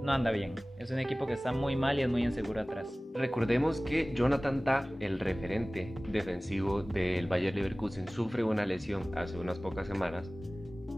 no anda bien. Es un equipo que está muy mal y es muy inseguro atrás. Recordemos que Jonathan Tah, el referente defensivo del Bayern Leverkusen, sufre una lesión hace unas pocas semanas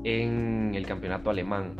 en el campeonato alemán.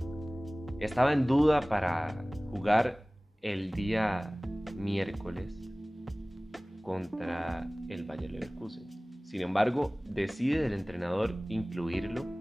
Estaba en duda para jugar el día miércoles contra el Bayern Leverkusen. Sin embargo, decide el entrenador incluirlo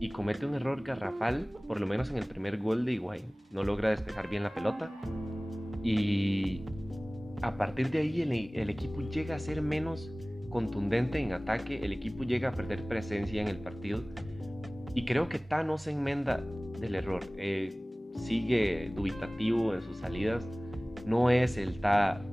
y comete un error garrafal, por lo menos en el primer gol de Higuaín. No logra despejar bien la pelota y a partir de ahí el, equipo llega a ser menos contundente en ataque, el equipo llega a perder presencia en el partido y creo que Ta no se enmenda del error. Eh, sigue dubitativo en sus salidas, no es el Ta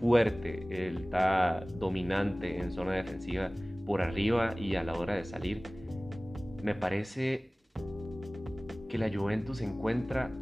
fuerte, él está dominante en zona defensiva por arriba y a la hora de salir. Me parece que la Juventus encuentra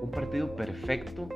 un partido perfecto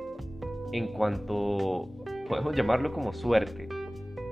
en cuanto podemos llamarlo como suerte,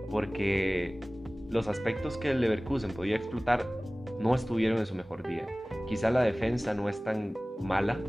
porque los aspectos que el Leverkusen podía explotar no estuvieron en su mejor día. Quizá la defensa no es tan mala,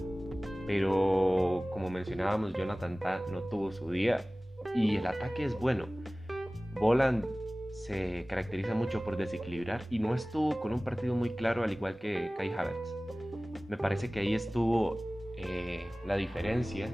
pero como mencionábamos, Jonathan no tuvo su día y el ataque es bueno. Boland se caracteriza mucho por desequilibrar y no estuvo con un partido muy claro al igual que Kai Havertz. Me parece que ahí estuvo eh, la diferencia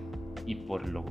y por lo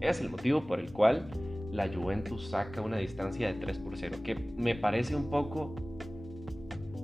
es el motivo por el cual la Juventus saca una distancia de 3 por 0, que me parece un poco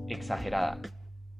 exagerada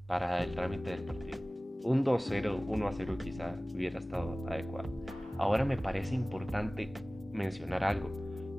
para el trámite del partido. Un 2-0, 1-0 quizá hubiera estado adecuado. Ahora me parece importante mencionar algo.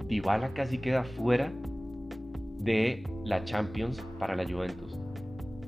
Dybala casi queda fuera de la Champions para la Juventus.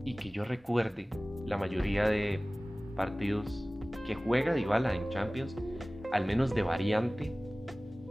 Y que yo recuerde, la mayoría de partidos que juega Dybala en Champions, al menos de variante,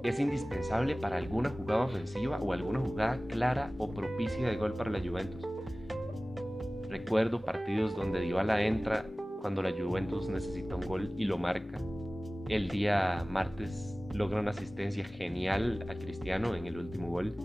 es indispensable para alguna jugada ofensiva o alguna jugada clara o propicia de gol para la Juventus. Recuerdo partidos donde Dybala entra cuando la Juventus necesita un gol y lo marca. El día martes logra una asistencia genial a Cristiano en el último gol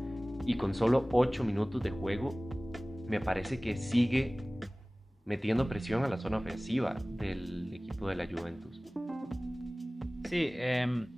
y con solo 8 minutos de juego me parece que sigue metiendo presión a la zona ofensiva del equipo de la Juventus. Sí, em,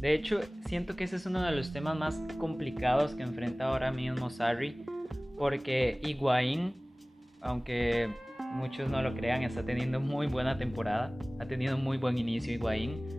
de hecho siento que ese es uno de los temas más complicados que enfrenta ahora mismo Sarri porque Higuaín, aunque muchos no lo crean, está teniendo muy buena temporada, ha tenido muy buen inicio Higuaín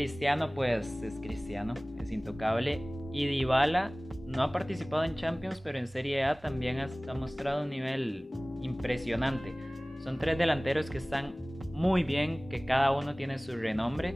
Cristiano pues es Cristiano, es intocable. Y Dybala no ha participado en Champions, pero en Serie A también ha, mostrado un nivel impresionante. Son tres delanteros que están muy bien, que cada uno tiene su renombre.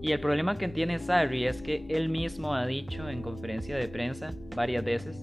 Y el problema que tiene Sarri es que él mismo ha dicho en conferencia de prensa varias veces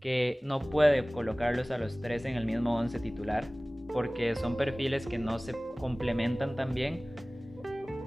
que no puede colocarlos a los tres en el mismo once titular porque son perfiles que no se complementan tan bien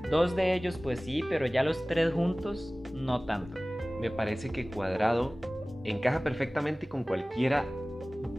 Dos de ellos pues sí, pero ya los tres juntos no tanto. Me parece que Cuadrado encaja perfectamente con cualquiera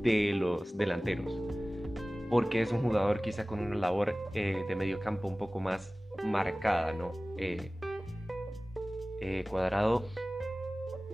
de los delanteros, porque es un jugador quizá con una labor eh, de medio campo un poco más marcada, ¿no? Eh, eh, Cuadrado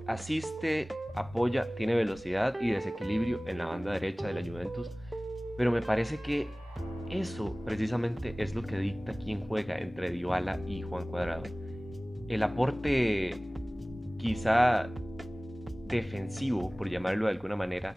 asiste, apoya, tiene velocidad y desequilibrio en la banda derecha de la Juventus, pero me parece que eso precisamente es lo que dicta quién juega entre Dybala y Juan Cuadrado. El aporte quizá defensivo, por llamarlo de alguna manera,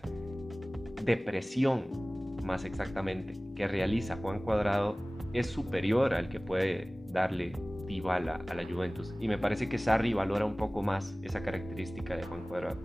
de presión más exactamente, que realiza Juan Cuadrado es superior al que puede darle Dybala a la Juventus. Y me parece que Sarri valora un poco más esa característica de Juan Cuadrado.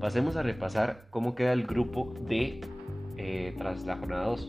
Pasemos a repasar cómo queda el grupo de eh, tras la jornada 2.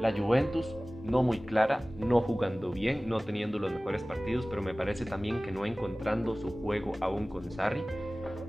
La Juventus no muy clara, no jugando bien, no teniendo los mejores partidos, pero me parece también que no encontrando su juego aún con Sarri.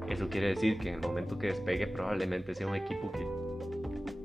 Eso quiere decir que en el momento que despegue probablemente sea un equipo que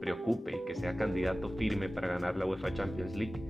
preocupe y que sea candidato firme para ganar la UEFA Champions League.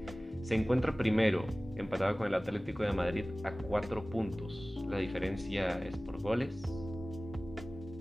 Se encuentra primero, empatado con el Atlético de Madrid a cuatro puntos. La diferencia es por goles.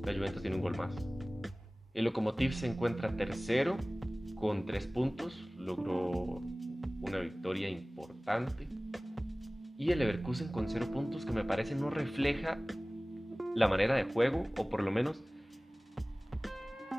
La Juventus tiene un gol más. El Lokomotiv se encuentra tercero con tres puntos. Logró una victoria importante. Y el Leverkusen con cero puntos que me parece no refleja la manera de juego o por lo menos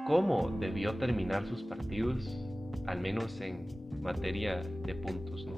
cómo debió terminar sus partidos, al menos en materia de puntos, ¿no?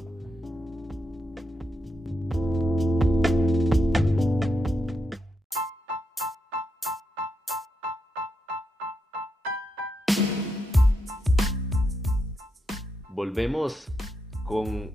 Volvemos con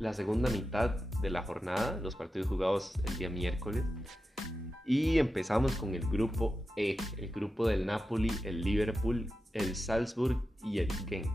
la segunda mitad de la jornada, los partidos jugados el día miércoles. Y empezamos con el grupo E, el grupo del Napoli, el Liverpool, el Salzburg y el Genk.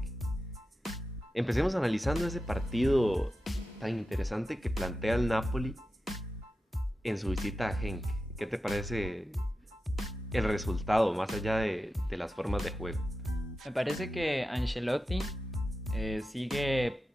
Empecemos analizando ese partido tan interesante que plantea el Napoli en su visita a Genk. ¿Qué te parece el resultado más allá de, las formas de juego? Me parece que Ancelotti eh, sigue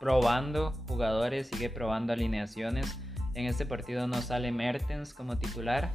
probando jugadores, sigue probando alineaciones en este partido no sale Mertens como titular,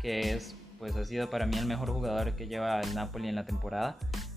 que es, pues ha sido para mí el mejor jugador que lleva el Napoli en la temporada.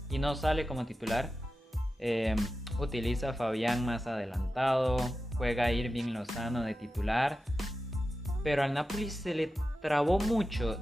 Y no sale como titular. Eh, utiliza Fabián más adelantado, juega Irving Lozano de titular. Pero al Napoli se le trabó mucho.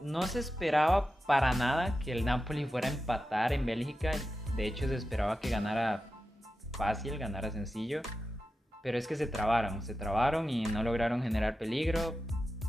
No se esperaba para nada que el Napoli fuera a empatar en Bélgica. De hecho, se esperaba que ganara fácil, ganara sencillo. Pero es que se trabaron, se trabaron y no lograron generar peligro.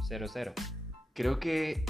0-0. Creo que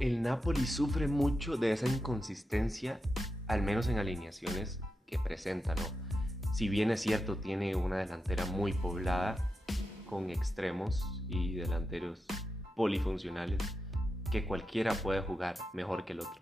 el Napoli sufre mucho de esa inconsistencia, al menos en alineaciones que presenta, ¿no? Si bien es cierto, tiene una delantera muy poblada con extremos y delanteros polifuncionales, que cualquiera puede jugar mejor que el otro,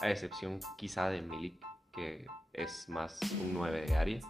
a excepción quizá de Milik, que es más un 9 de área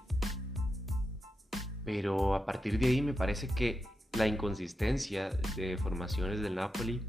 pero a partir de ahí me parece que la inconsistencia de formaciones del Napoli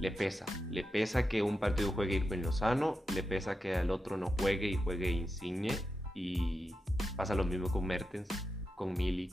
le pesa. Le pesa que un partido juegue Irving Lozano, le pesa que al otro no juegue y juegue Insigne y pasa lo mismo con Mertens, con Milik.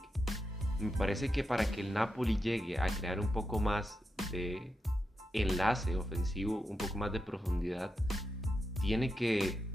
Me parece que para que el Napoli llegue a crear un poco más de enlace ofensivo, un poco más de profundidad, tiene que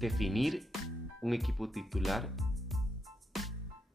definir un equipo titular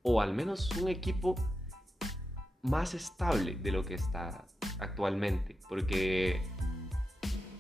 o al menos un equipo más estable de lo que está actualmente. Porque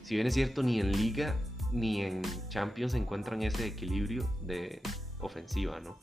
si bien es cierto, ni en liga ni en Champions encuentran ese equilibrio de ofensiva, ¿no?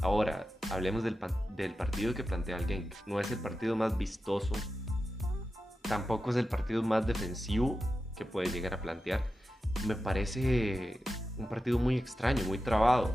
Ahora, hablemos del, del partido que plantea alguien. No es el partido más vistoso, tampoco es el partido más defensivo que puede llegar a plantear. Me parece un partido muy extraño, muy trabado.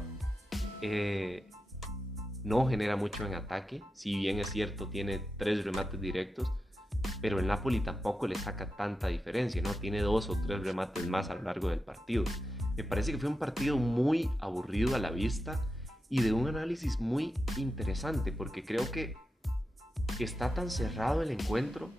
Eh, no genera mucho en ataque, si bien es cierto, tiene tres remates directos, pero el Napoli tampoco le saca tanta diferencia, ¿no? Tiene dos o tres remates más a lo largo del partido. Me parece que fue un partido muy aburrido a la vista y de un análisis muy interesante, porque creo que está tan cerrado el encuentro,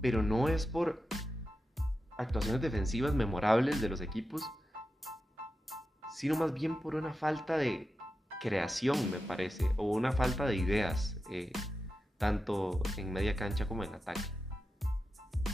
pero no es por actuaciones defensivas memorables de los equipos, sino más bien por una falta de creación, me parece, o una falta de ideas, eh, tanto en media cancha como en ataque.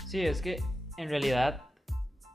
Sí, es que en realidad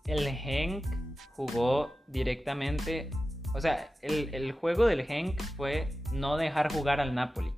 el Henk jugó directamente, o sea, el, juego del Henk fue no dejar jugar al Napoli.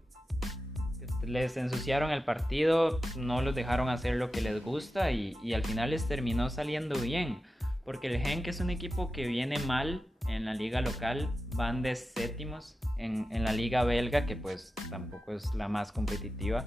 Les ensuciaron el partido, no los dejaron hacer lo que les gusta y al final les terminó saliendo bien. Porque el Genk es un equipo que viene mal en la liga local, van de séptimos en, la liga belga, que pues tampoco es la más competitiva.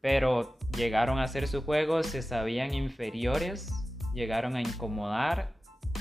Pero llegaron a hacer su juego, se sabían inferiores, llegaron a incomodar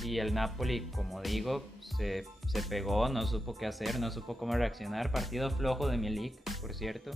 y el Napoli, como digo, se, se pegó, no supo qué hacer, no supo cómo reaccionar. Partido flojo de Milik, por cierto.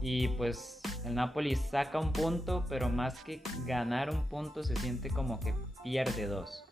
Y pues el Napoli saca un punto, pero más que ganar un punto se siente como que pierde dos.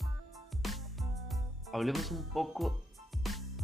Hablemos un poco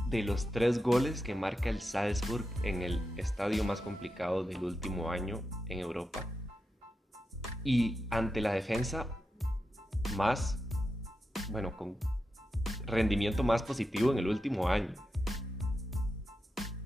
de los tres goles que marca el Salzburg en el estadio más complicado del último año en Europa. Y ante la defensa más, bueno, con rendimiento más positivo en el último año.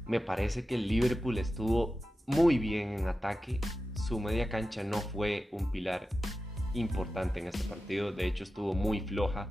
Me parece que el Liverpool estuvo muy bien en ataque. Su media cancha no fue un pilar importante en este partido. De hecho, estuvo muy floja.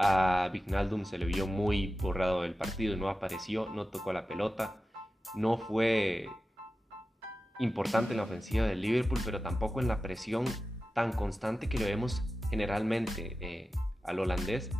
A Vignaldum se le vio muy borrado del partido. No apareció, no tocó la pelota. No fue importante en la ofensiva del Liverpool, pero tampoco en la presión tan constante que lo vemos generalmente eh, al holandés.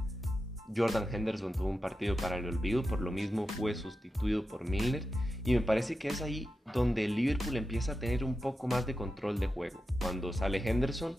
Jordan Henderson tuvo un partido para el olvido, por lo mismo fue sustituido por Milner y me parece que es ahí donde el Liverpool empieza a tener un poco más de control de juego. Cuando sale Henderson,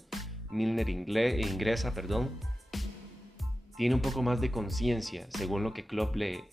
Milner ingresa, perdón, tiene un poco más de conciencia según lo que Klopp le,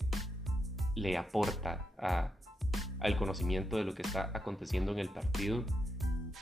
le aporta al conocimiento de lo que está aconteciendo en el partido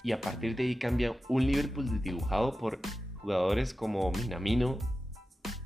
y a partir de ahí cambia un Liverpool dibujado por jugadores como Minamino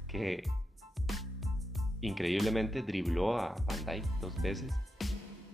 que increíblemente dribló a Van Dijk dos veces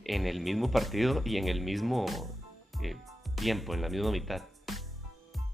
en el mismo partido y en el mismo eh, tiempo, en la misma mitad.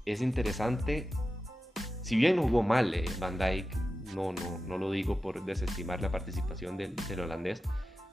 Es interesante, si bien jugó mal eh, Van Dijk, no, no, no lo digo por desestimar la participación del, holandés,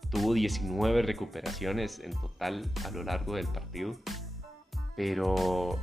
tuvo 19 recuperaciones en total a lo largo del partido, pero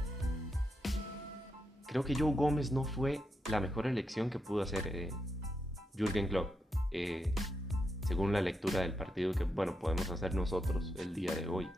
creo que Joe Gómez no fue la mejor elección que pudo hacer eh, Jürgen Klopp. Eh, según la lectura del partido que, bueno, podemos hacer nosotros el día de hoy.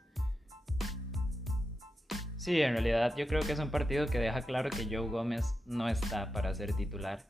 Sí, en realidad yo creo que es un partido que deja claro que Joe Gómez no está para ser titular.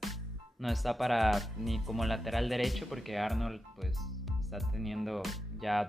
No está para ni como lateral derecho porque Arnold pues está teniendo ya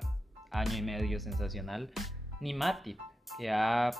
año y medio sensacional. Ni Matip, que ha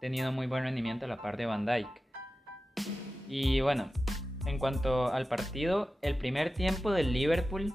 tenido muy buen rendimiento a la par de Van Dyke. Y bueno, en cuanto al partido, el primer tiempo del Liverpool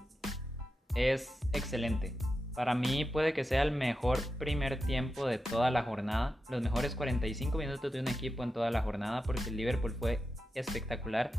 es excelente. Para mí puede que sea el mejor primer tiempo de toda la jornada, los mejores 45 minutos de un equipo en toda la jornada, porque el Liverpool fue espectacular.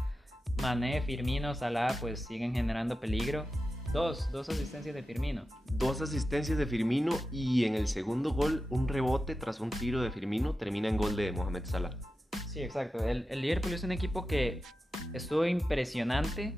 Mané, Firmino, Salah pues siguen generando peligro. Dos, dos asistencias de Firmino. Dos asistencias de Firmino y en el segundo gol un rebote tras un tiro de Firmino termina en gol de Mohamed Salah. Sí, exacto. El, el Liverpool es un equipo que estuvo impresionante.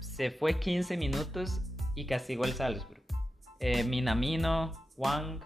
Se fue 15 minutos y castigó el Salzburg. Eh, Minamino, Wang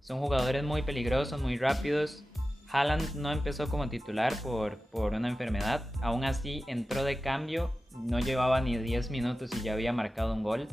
son jugadores muy peligrosos, muy rápidos. Haaland no empezó como titular por, por una enfermedad, aún así entró de cambio, no llevaba ni 10 minutos y ya había marcado un gol.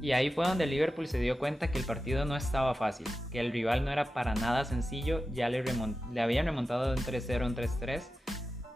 Y ahí fue donde Liverpool se dio cuenta que el partido no estaba fácil, que el rival no era para nada sencillo, ya le, le habían remontado un 3-0, un 3-3,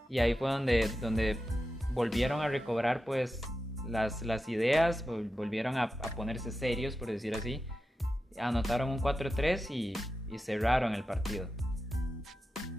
y ahí fue donde, donde volvieron a recobrar pues las, las ideas, volvieron a, ponerse serios, por decir así. Anotaron un 4-3 y, y cerraron el partido.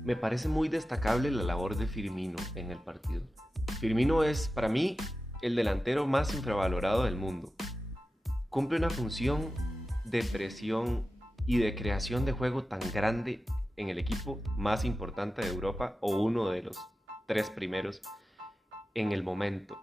Me parece muy destacable la labor de Firmino en el partido. Firmino es, para mí, el delantero más infravalorado del mundo. Cumple una función de presión y de creación de juego tan grande en el equipo más importante de Europa o uno de los tres primeros en el momento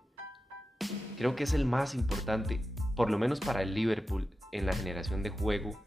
creo que es el más importante, por lo menos para el Liverpool en la generación de juego.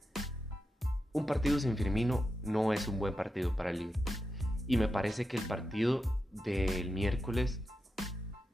Un partido sin Firmino no es un buen partido para el Liverpool. Y me parece que el partido del miércoles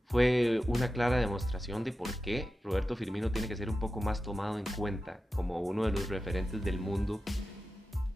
fue una clara demostración de por qué Roberto Firmino tiene que ser un poco más tomado en cuenta como uno de los referentes del mundo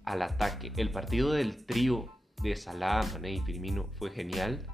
al ataque. El partido del trío de Salah, Mané y Firmino fue genial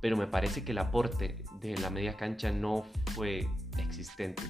pero me parece que el aporte de la media cancha no fue existente.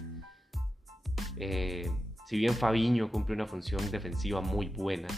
Eh, si bien Fabiño cumple una función defensiva muy buena,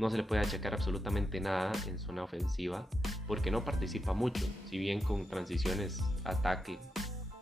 no se le puede achacar absolutamente nada en zona ofensiva porque no participa mucho, si bien con transiciones ataque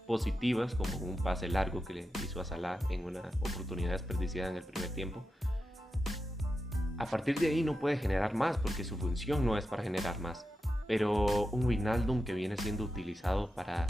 positivas como un pase largo que le hizo a Salah en una oportunidad desperdiciada en el primer tiempo. A partir de ahí no puede generar más porque su función no es para generar más. Pero un Wijnaldum que viene siendo utilizado para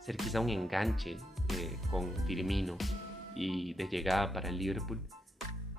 ser quizá un enganche eh, con Firmino y de llegada para el Liverpool,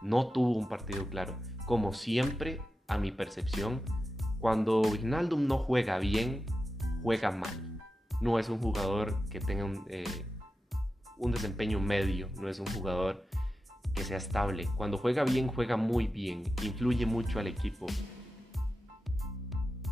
no tuvo un partido claro. Como siempre, a mi percepción, cuando Wijnaldum no juega bien, juega mal. No es un jugador que tenga un, eh, un desempeño medio, no es un jugador que sea estable. Cuando juega bien, juega muy bien, influye mucho al equipo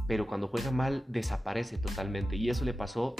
pero cuando juega mal desaparece totalmente. Y eso le pasó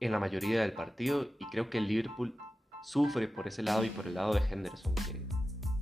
en la mayoría del partido y creo que el Liverpool sufre por ese lado y por el lado de Henderson,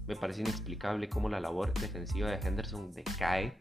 me parece inexplicable cómo la labor defensiva de Henderson decae,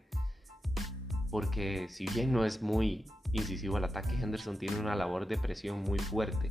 porque si bien no es muy incisivo al ataque, Henderson tiene una labor de presión muy fuerte.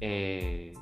Eh,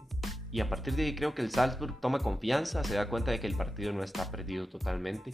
y a partir de ahí creo que el Salzburg toma confianza, se da cuenta de que el partido no está perdido totalmente.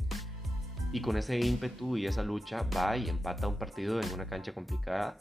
Y con ese ímpetu y esa lucha va y empata un partido en una cancha complicada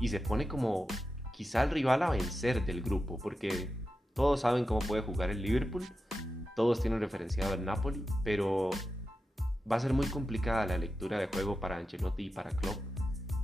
y se pone como quizá el rival a vencer del grupo, porque todos saben cómo puede jugar el Liverpool, todos tienen referenciado el Napoli, pero va a ser muy complicada la lectura de juego para Ancelotti y para Klopp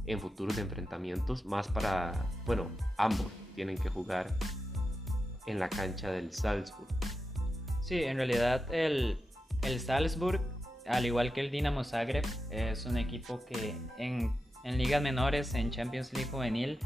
en futuros enfrentamientos, más para, bueno, ambos tienen que jugar en la cancha del Salzburg. Sí, en realidad el, el Salzburg, al igual que el Dinamo Zagreb, es un equipo que en, en ligas menores, en Champions League juvenil,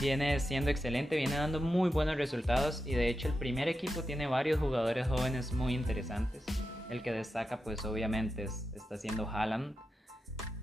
viene siendo excelente, viene dando muy buenos resultados y de hecho el primer equipo tiene varios jugadores jóvenes muy interesantes. El que destaca pues obviamente está siendo Haaland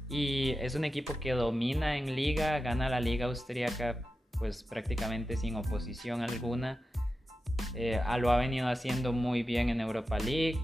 y es un equipo que domina en liga, gana la liga austríaca pues prácticamente sin oposición alguna. Eh, lo ha venido haciendo muy bien en Europa League.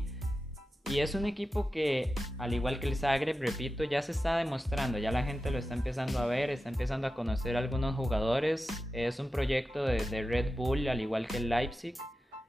Y es un equipo que, al igual que el Zagreb, repito, ya se está demostrando, ya la gente lo está empezando a ver, está empezando a conocer a algunos jugadores. Es un proyecto de, Red Bull, al igual que el Leipzig.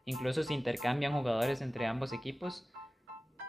Incluso se intercambian jugadores entre ambos equipos.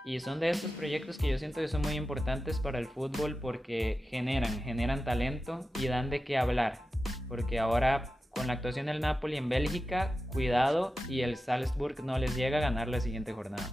Y son de estos proyectos que yo siento que son muy importantes para el fútbol porque generan, generan talento y dan de qué hablar. Porque ahora con la actuación del Napoli en Bélgica, cuidado y el Salzburg no les llega a ganar la siguiente jornada.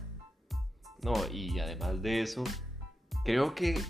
No, y además de eso, creo que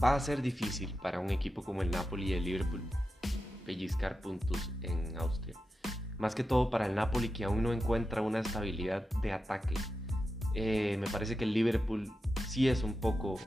va a ser difícil para un equipo como el Napoli y el Liverpool pellizcar puntos en Austria. Más que todo para el Napoli que aún no encuentra una estabilidad de ataque eh, me parece que el Liverpool sí es un poco,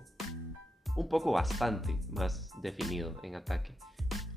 un poco bastante más definido en ataque.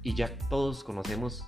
Y ya todos conocemos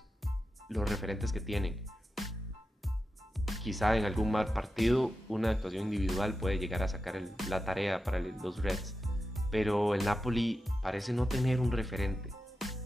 los referentes que tienen. Quizá en algún mal partido una actuación individual puede llegar a sacar la tarea para los Reds. Pero el Napoli parece no tener un referente.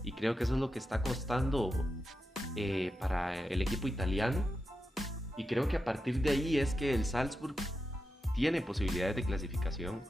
Y creo que eso es lo que está costando eh, para el equipo italiano. Y creo que a partir de ahí es que el Salzburg tiene posibilidades de clasificación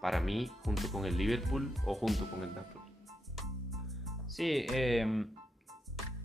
para mí junto con el Liverpool o junto con el Napoli. Sí, em,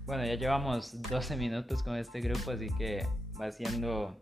bueno, ya llevamos 12 minutos con este grupo, así que va siendo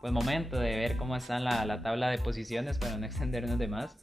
pues momento de ver cómo está la, la tabla de posiciones para no extendernos de más.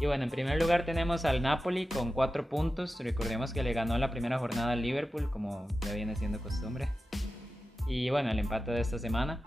Y bueno, en primer lugar tenemos al Napoli con 4 puntos. Recordemos que le ganó la primera jornada al Liverpool, como ya viene siendo costumbre. Y bueno, el empate de esta semana.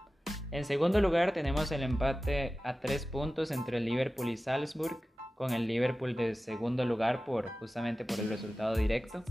En segundo lugar tenemos el empate a tres puntos entre el Liverpool y Salzburg, con el Liverpool de segundo lugar por, justamente por el resultado directo.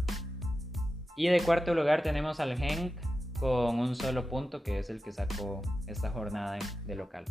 Y de cuarto lugar tenemos al Genk con un solo punto que es el que sacó esta jornada de local.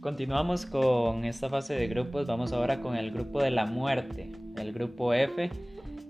Continuamos con esta fase de grupos, vamos ahora con el grupo de la muerte, el grupo F.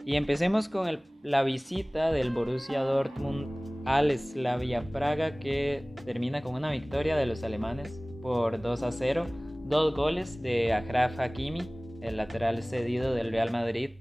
Y empecemos con la visita del Borussia Dortmund al Slavia Praga que termina con una victoria de los alemanes por 2 a 0. Dos goles de Achraf Hakimi, el lateral cedido del Real Madrid.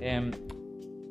Em,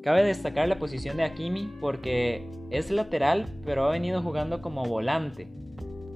cabe destacar la posición de Hakimi porque es lateral pero ha venido jugando como volante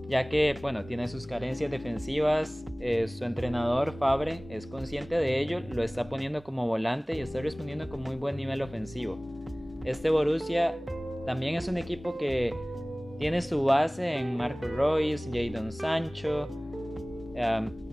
ya que bueno, tiene sus carencias defensivas, eh, su entrenador Fabre es consciente de ello, lo está poniendo como volante y está respondiendo con muy buen nivel ofensivo. Este Borussia también es un equipo que tiene su base en Marco Royce, Jadon Sancho,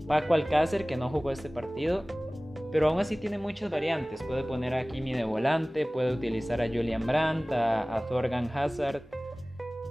Paco Alcácer que no jugó este partido, pero aún así tiene muchas variantes. Puede poner a Kimi de volante, puede utilizar a Julian Brandt, a, a Thorgan Hazard.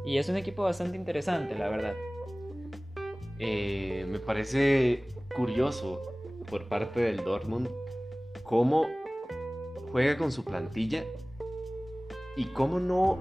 Y es un equipo bastante interesante, la verdad. Eh, me parece curioso por parte del Dortmund cómo juega con su plantilla y cómo no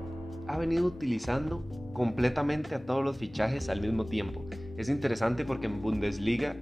ha venido utilizando completamente a todos los fichajes al mismo tiempo. Es interesante porque en Bundesliga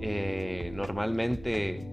eh, normalmente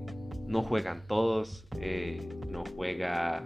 no juegan todos, eh, no juega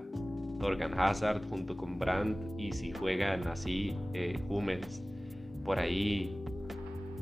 Torgan Hazard junto con Brandt y si juegan así Hummels por ahí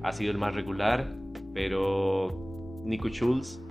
ha sido el más regular, pero Nico Schulz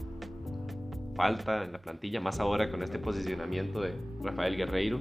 falta en la plantilla, más ahora con este posicionamiento de Rafael Guerreiro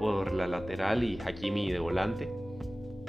por la lateral y Hakimi de volante.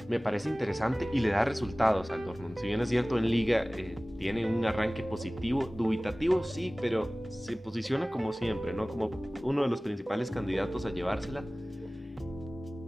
Me parece interesante y le da resultados al Dortmund. Si bien es cierto en liga eh, tiene un arranque positivo, dubitativo sí, pero se posiciona como siempre, ¿no? Como uno de los principales candidatos a llevársela.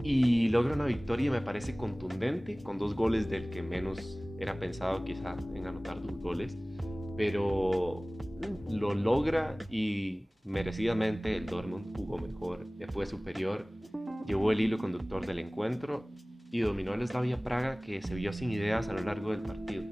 Y logra una victoria me parece contundente, con dos goles del que menos era pensado quizá en anotar dos goles. Pero lo logra y merecidamente el Dortmund jugó mejor, le fue superior, llevó el hilo conductor del encuentro y dominó el Slavia Praga que se vio sin ideas a lo largo del partido.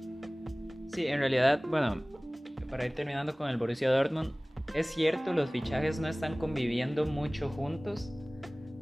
Sí, en realidad, bueno, para ir terminando con el Borussia Dortmund, es cierto, los fichajes no están conviviendo mucho juntos,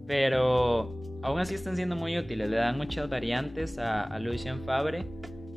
pero aún así están siendo muy útiles, le dan muchas variantes a, a Lucien Fabre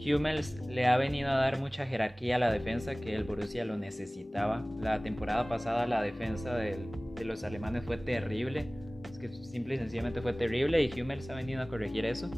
Hummels le ha venido a dar mucha jerarquía a la defensa que el Borussia lo necesitaba. La temporada pasada la defensa de, los alemanes fue terrible. Es que simple y sencillamente fue terrible y Hummels ha venido a corregir eso.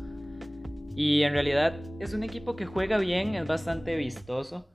Y en realidad es un equipo que juega bien, es bastante vistoso,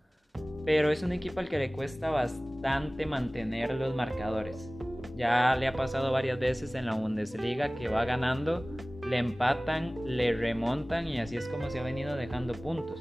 pero es un equipo al que le cuesta bastante mantener los marcadores. Ya le ha pasado varias veces en la Bundesliga que va ganando le empatan, le remontan y así es como se ha venido dejando puntos.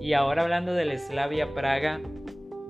Y ahora hablando del Slavia Praga,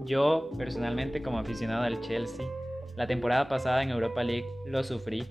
yo personalmente como aficionado al Chelsea, la temporada pasada en Europa League lo sufrí.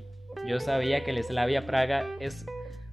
Yo sabía que el Slavia Praga es,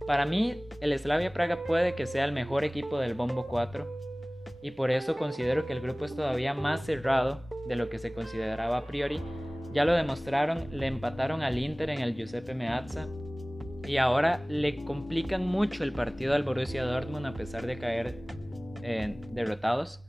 para mí, el Slavia Praga puede que sea el mejor equipo del Bombo 4 y por eso considero que el grupo es todavía más cerrado de lo que se consideraba a priori. Ya lo demostraron, le empataron al Inter en el Giuseppe Meazza y ahora le complican mucho el partido al Borussia Dortmund a pesar de caer eh, derrotados.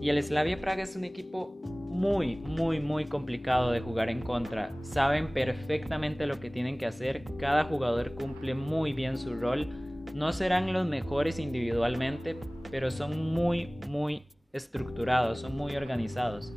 Y el Slavia Praga es un equipo muy, muy, muy complicado de jugar en contra. Saben perfectamente lo que tienen que hacer. Cada jugador cumple muy bien su rol. No serán los mejores individualmente, pero son muy, muy estructurados, son muy organizados.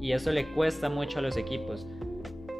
Y eso le cuesta mucho a los equipos.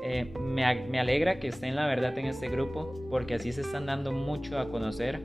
Eh, me, alegra que estén la verdad en este grupo porque así se están dando mucho a conocer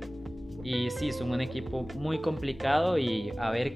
y sí, son un equipo muy complicado y a ver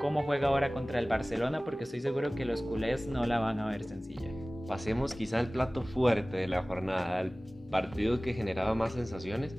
cómo juega ahora contra el Barcelona porque estoy seguro que los culés no la van a ver sencilla. Pasemos quizá al plato fuerte de la jornada, al partido que generaba más sensaciones.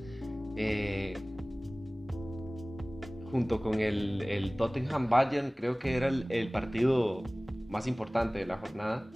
Eh, junto con el, el Tottenham Bayern creo que era el, el partido más importante de la jornada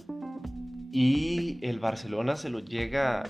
y el Barcelona se lo llega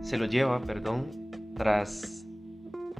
se lo lleva, perdón, tras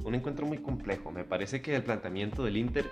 un encuentro muy complejo. Me parece que el planteamiento del Inter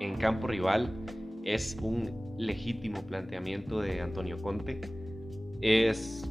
en campo rival es un legítimo planteamiento de Antonio Conte. Es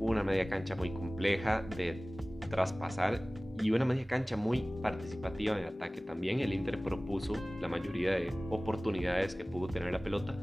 una media cancha muy compleja de traspasar y una media cancha muy participativa en ataque también. El Inter propuso la mayoría de oportunidades que pudo tener la pelota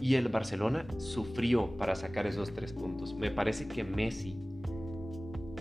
y el Barcelona sufrió para sacar esos tres puntos. Me parece que Messi,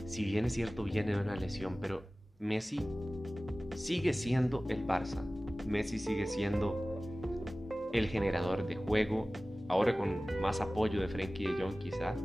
si bien es cierto, viene de una lesión, pero Messi sigue siendo el Barça. Messi sigue siendo el generador de juego, ahora con más apoyo de Frenkie de Jong quizá.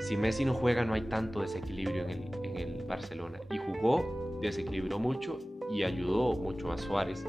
Si Messi no juega no hay tanto desequilibrio en el, en el Barcelona. Y jugó, desequilibró mucho y ayudó mucho a Suárez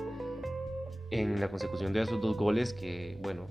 en la consecución de esos dos goles que, bueno,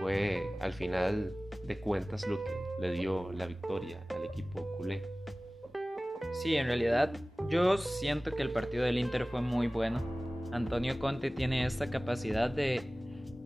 fue al final de cuentas lo que le dio la victoria al equipo culé. Sí, en realidad yo siento que el partido del Inter fue muy bueno. Antonio Conte tiene esta capacidad de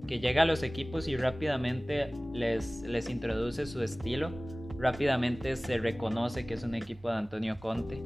que llega a los equipos y rápidamente les, les introduce su estilo. Rápidamente se reconoce que es un equipo de Antonio Conte.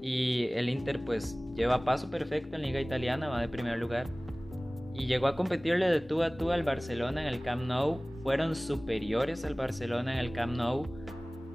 Y el Inter pues lleva paso perfecto en Liga Italiana, va de primer lugar. Y llegó a competirle de tú a tú al Barcelona en el Camp Nou. Fueron superiores al Barcelona en el Camp Nou.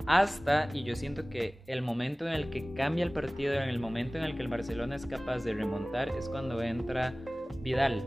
Hasta, y yo siento que el momento en el que cambia el partido, en el momento en el que el Barcelona es capaz de remontar, es cuando entra Vidal.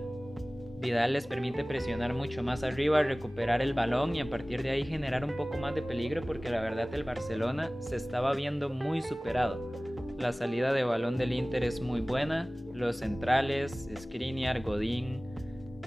Vidal les permite presionar mucho más arriba, recuperar el balón y a partir de ahí generar un poco más de peligro porque la verdad el Barcelona se estaba viendo muy superado. La salida de balón del Inter es muy buena. Los centrales, Skriniar, Godín,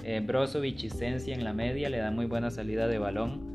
eh, Brozovic y Sensi en la media le dan muy buena salida de balón.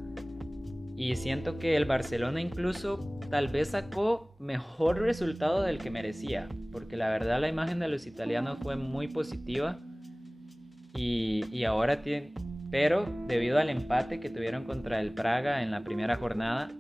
Y siento que el Barcelona incluso tal vez sacó mejor resultado del que merecía, porque la verdad la imagen de los italianos fue muy positiva y, y ahora tiene, pero debido al empate que tuvieron contra el Praga en la primera jornada,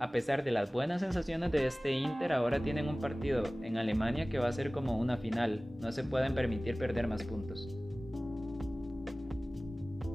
a pesar de las buenas sensaciones de este Inter, ahora tienen un partido en Alemania que va a ser como una final. No se pueden permitir perder más puntos.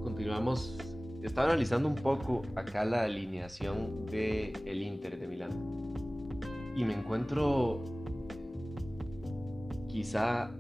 Continuamos. Estaba analizando un poco acá la alineación del el Inter de Milán. Y me encuentro quizá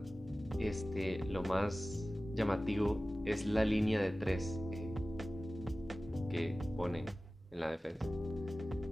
este, lo más llamativo es la línea de tres eh, que pone en la defensa.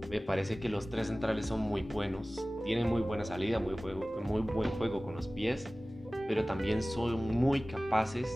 Me parece que los tres centrales son muy buenos, tienen muy buena salida, muy, muy buen juego con los pies, pero también son muy capaces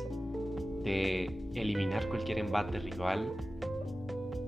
de eliminar cualquier embate rival.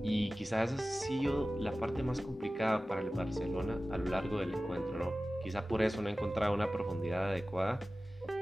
Y quizás esa ha sido la parte más complicada para el Barcelona a lo largo del encuentro, ¿no? Quizá por eso no ha encontrado una profundidad adecuada,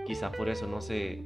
quizá por eso no se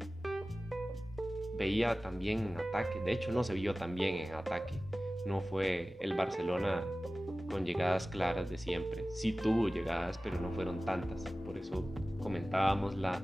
veía tan bien en ataque, de hecho no se vio tan bien en ataque, no fue el Barcelona con llegadas claras de siempre. Sí tuvo llegadas, pero no fueron tantas. Por eso comentábamos la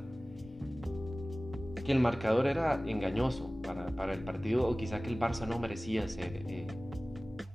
que el marcador era engañoso para, para el partido o quizá que el Barça no merecía ser eh,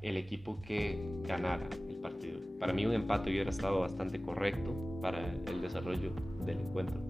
el equipo que ganara el partido. Para mí un empate hubiera estado bastante correcto para el desarrollo del encuentro.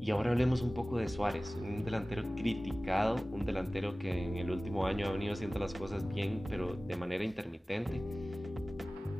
Y ahora hablemos un poco de Suárez, un delantero criticado, un delantero que en el último año ha venido haciendo las cosas bien, pero de manera intermitente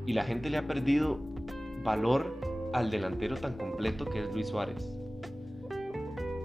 y la gente le ha perdido valor al delantero tan completo que es Luis Suárez.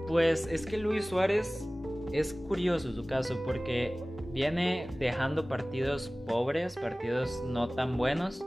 Pues es que Luis Suárez es curioso su caso porque viene dejando partidos pobres, partidos no tan buenos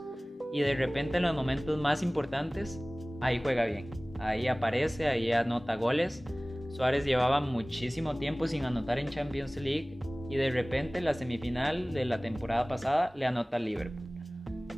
y de repente en los momentos más importantes ahí juega bien, ahí aparece, ahí anota goles. Suárez llevaba muchísimo tiempo sin anotar en Champions League y de repente la semifinal de la temporada pasada le anota al Liverpool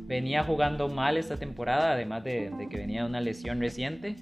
venía jugando mal esta temporada, además de, que venía una lesión reciente.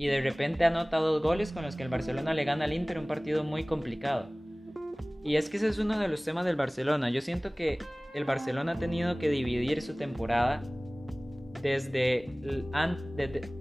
Y de repente anota dos goles con los que el Barcelona le gana al Inter, un partido muy complicado. Y es que ese es uno de los temas del Barcelona. Yo siento que el Barcelona ha tenido que dividir su temporada desde,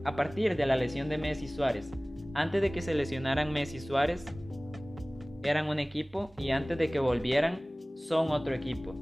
a partir de la lesión de Messi Suárez. Antes de que se lesionaran Messi Suárez, eran un equipo y antes de que volvieran, son otro equipo.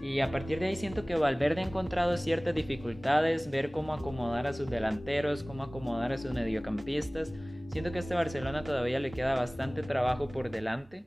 Y a partir de ahí siento que Valverde ha encontrado ciertas dificultades, ver cómo acomodar a sus delanteros, cómo acomodar a sus mediocampistas. Siento que a este Barcelona todavía le queda bastante trabajo por delante.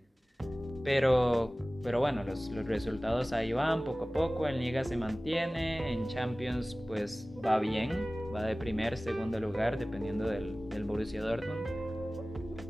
Pero, pero bueno, los, los resultados ahí van poco a poco. En Liga se mantiene, en Champions pues va bien, va de primer, segundo lugar, dependiendo del, del Borussia Dortmund.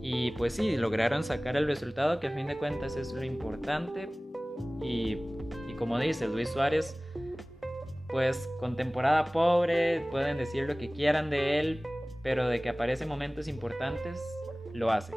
Y pues sí, lograron sacar el resultado, que a fin de cuentas es lo importante. Y como dice Luis Suárez, pues con temporada pobre pueden decir lo que quieran de él, pero de que aparece en momentos importantes, lo hace.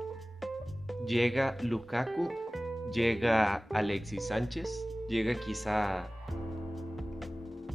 Llega Lukaku, llega Alexis Sánchez, llega quizá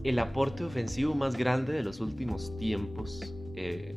el aporte ofensivo más grande de los últimos tiempos, eh,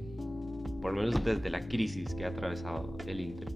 por lo menos desde la crisis que ha atravesado el Inter.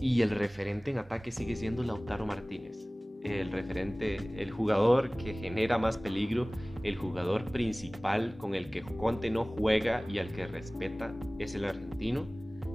Y el referente en ataque sigue siendo Lautaro Martínez el referente, el jugador que genera más peligro, el jugador principal con el que Conte no juega y al que respeta es el argentino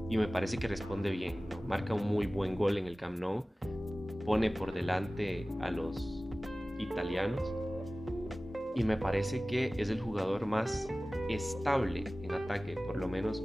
y me parece que responde bien, marca un muy buen gol en el Camp Nou, pone por delante a los italianos y me parece que es el jugador más estable en ataque, por lo menos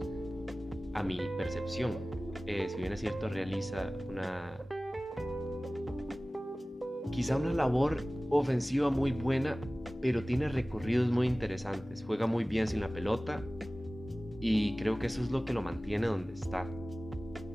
a mi percepción. Eh, si bien es cierto, realiza una quizá una labor ofensiva muy buena, pero tiene recorridos muy interesantes. Juega muy bien sin la pelota y creo que eso es lo que lo mantiene donde está.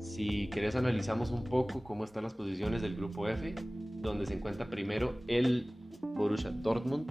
Si querés analizamos un poco cómo están las posiciones del grupo F, donde se encuentra primero el Borussia Dortmund,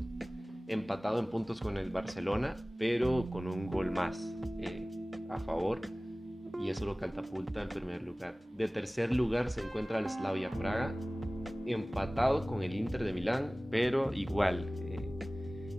empatado en puntos con el Barcelona, pero con un gol más eh, a favor y eso lo catapulta en primer lugar. De tercer lugar se encuentra el Slavia Praga empatado con el Inter de Milán, pero igual, eh,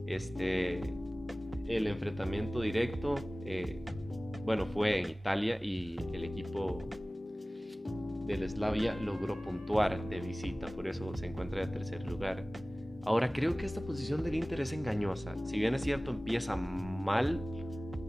este, el enfrentamiento directo, eh, bueno, fue en Italia y el equipo del Slavia logró puntuar de visita, por eso se encuentra en tercer lugar. Ahora creo que esta posición del Inter es engañosa. Si bien es cierto, empieza mal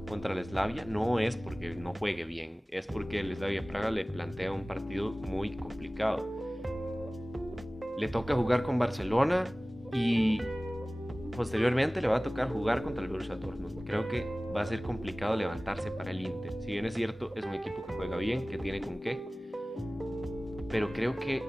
contra el Slavia, no es porque no juegue bien, es porque el Slavia Praga le plantea un partido muy complicado. Le toca jugar con Barcelona y posteriormente le va a tocar jugar contra el Borussia Dortmund. Creo que va a ser complicado levantarse para el Inter. Si bien es cierto, es un equipo que juega bien, que tiene con qué, pero creo que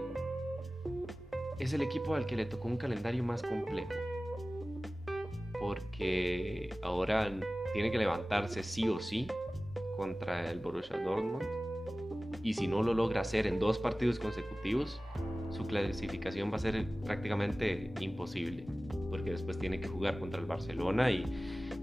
es el equipo al que le tocó un calendario más complejo. Porque ahora tiene que levantarse sí o sí contra el Borussia Dortmund. Y si no lo logra hacer en dos partidos consecutivos, su clasificación va a ser prácticamente imposible. Porque después tiene que jugar contra el Barcelona y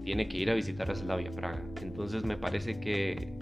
tiene que ir a visitar a Slavia Praga. Entonces me parece que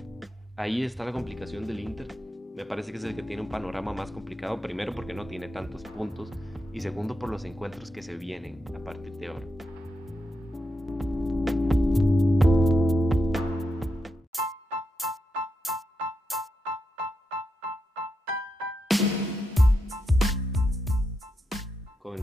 ahí está la complicación del Inter me parece que es el que tiene un panorama más complicado, primero porque no tiene tantos puntos y segundo por los encuentros que se vienen a partir de ahora.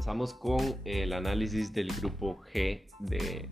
Comenzamos con el análisis del grupo G de,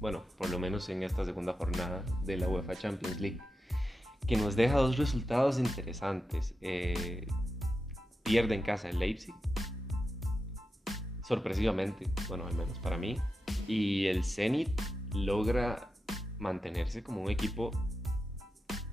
bueno, por lo menos en esta segunda jornada de la UEFA Champions League que nos deja dos resultados interesantes. Eh, pierde en casa el Leipzig, sorpresivamente, bueno, al menos para mí, y el Zenit logra mantenerse como un equipo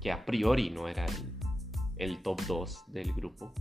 que a priori no era el, top 2 del grupo,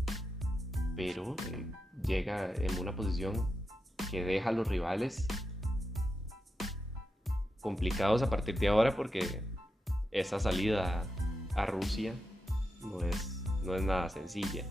pero eh, llega en una posición que deja a los rivales complicados a partir de ahora porque esa salida a Rusia no es, no es nada sencilla.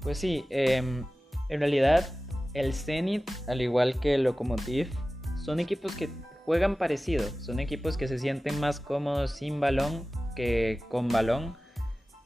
Pues sí, em, en realidad el Zenit, al igual que el Lokomotiv, son equipos que juegan parecido, son equipos que se sienten más cómodos sin balón que con balón.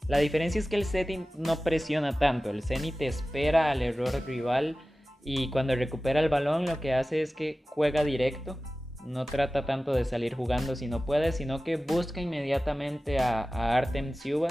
La diferencia es que el Zenit no presiona tanto, el Zenit espera al error rival y cuando recupera el balón lo que hace es que juega directo no trata tanto de salir jugando si no puede, sino que busca inmediatamente a, Artem Siuba,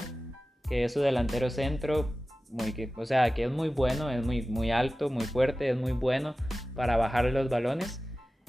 que es su delantero centro, muy, o sea, que es muy bueno, es muy, muy alto, muy fuerte, es muy bueno para bajar los balones.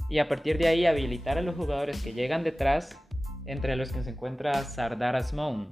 Y a partir de ahí habilitar a los jugadores que llegan detrás, entre los que se encuentra Sardar Asmoun,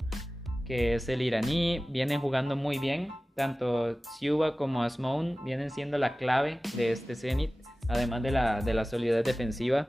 que es el iraní, vienen jugando muy bien. Tanto Siuba como Asmoun vienen siendo la clave de este Zenit, además de la, de la solidez defensiva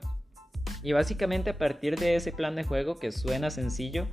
y básicamente a partir de ese plan de juego que suena sencillo,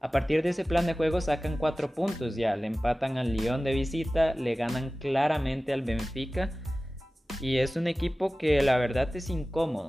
a partir de ese plan de juego sacan cuatro puntos ya, le empatan al Lyon de visita, le ganan claramente al Benfica y es un equipo que la verdad es incómodo.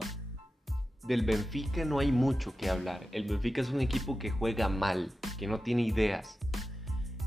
Del Benfica no hay mucho que hablar. El Benfica es un equipo que juega mal, que no tiene ideas.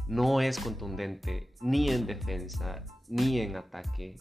No es contundente ni en defensa, ni en ataque,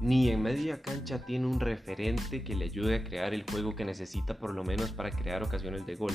ni en media cancha tiene un referente que le ayude a crear el juego que necesita por lo menos para crear ocasiones de gol.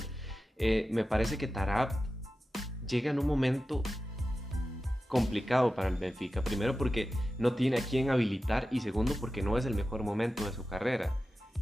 Eh, me parece que Tarab llega en un momento complicado para el Benfica. Primero porque no tiene a quién habilitar y segundo porque no es el mejor momento de su carrera.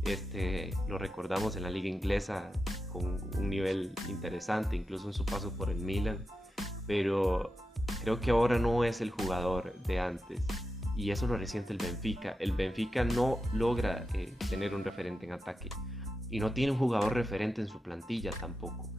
Este, lo recordamos en la liga inglesa con un nivel interesante, incluso en su paso por el Milan, pero creo que ahora no es el jugador de antes y eso lo resiente el Benfica. El Benfica no logra eh, tener un referente en ataque y no tiene un jugador referente en su plantilla tampoco.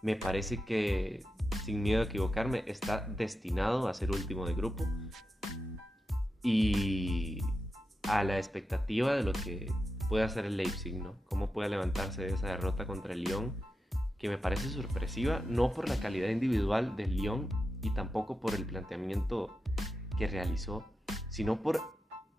Me parece que, sin miedo a equivocarme, está destinado a ser último de grupo y a la expectativa de lo que puede hacer el Leipzig, ¿no? Cómo puede levantarse de esa derrota contra el Lyon, que me parece sorpresiva, no por la calidad individual del Lyon y tampoco por el planteamiento que realizó, sino por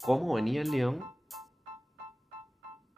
cómo venía el León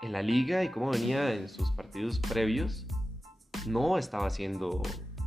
en la liga y cómo venía en sus partidos previos. No estaba haciendo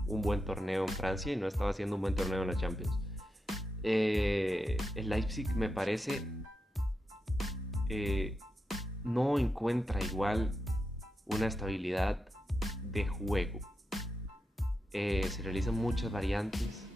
un buen torneo en Francia y no estaba haciendo un buen torneo en la Champions. Eh, el Leipzig me parece eh, no encuentra igual una estabilidad de juego. Eh, se realizan muchas variantes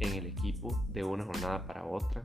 en el equipo de una jornada para otra.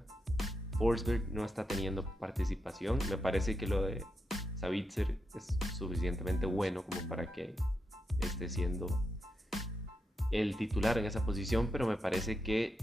Forsberg no está teniendo participación. Me parece que lo de Savitzer es suficientemente bueno como para que esté siendo el titular en esa posición, pero me parece que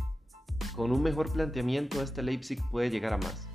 con un mejor planteamiento este Leipzig puede llegar a más.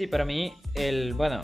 Sí, para mí, el, bueno,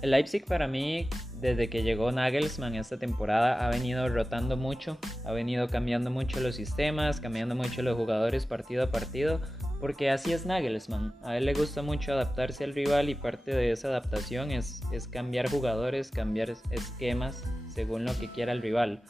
el Leipzig para mí, desde que llegó Nagelsmann esta temporada, ha venido rotando mucho, ha venido cambiando mucho los sistemas, cambiando mucho los jugadores partido a partido, porque así es Nagelsmann. A él le gusta mucho adaptarse al rival y parte de esa adaptación es, es cambiar jugadores, cambiar esquemas según lo que quiera el rival.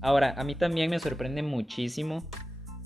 Ahora, a mí también me sorprende muchísimo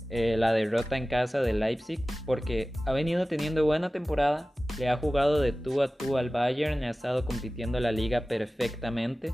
eh, la derrota en casa de Leipzig porque ha venido teniendo buena temporada, le ha jugado de tú a tú al Bayern, ha estado compitiendo la liga perfectamente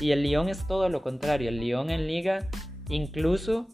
y el Lyon es todo lo contrario, el Lyon en liga incluso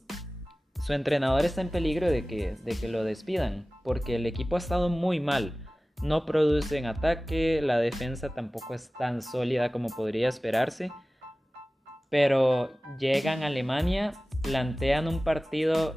su entrenador está en peligro de que, de que lo despidan porque el equipo ha estado muy mal. No produce ataque, la defensa tampoco es tan sólida como podría esperarse pero llegan a Alemania, plantean un partido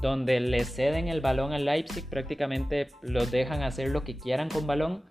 donde le ceden el balón al Leipzig, prácticamente los dejan hacer lo que quieran con balón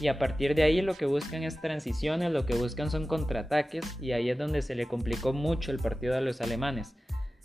y a partir de ahí lo que buscan es transiciones, lo que buscan son contraataques y ahí es donde se le complicó mucho el partido a los alemanes.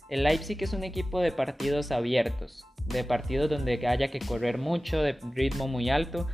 El Leipzig es un equipo de partidos abiertos, de partidos donde haya que correr mucho, de ritmo muy alto,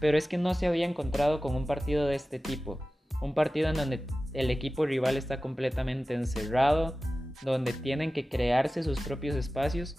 pero es que no se había encontrado con un partido de este tipo. Un partido en donde el equipo rival está completamente encerrado, donde tienen que crearse sus propios espacios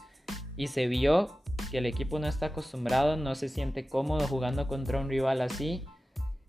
y se vio que el equipo no está acostumbrado, no se siente cómodo jugando contra un rival así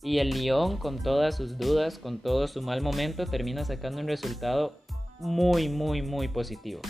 y el Lyon con todas sus dudas, con todo su mal momento, termina sacando un resultado muy, muy, muy positivo.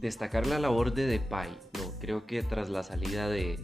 Destacar la labor de Depay, ¿no? creo que tras la salida de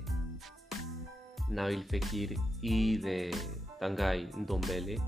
Nabil Fekir y de Tangay Ndombele,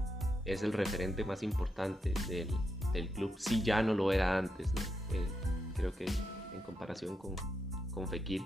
es el referente más importante del, del club, si ya no lo era antes. Eh, creo que en comparación con, con Fekir,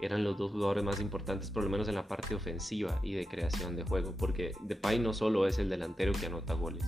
eran los dos jugadores más importantes, por lo menos en la parte ofensiva y de creación de juego, porque Depay no solo es el delantero que anota goles,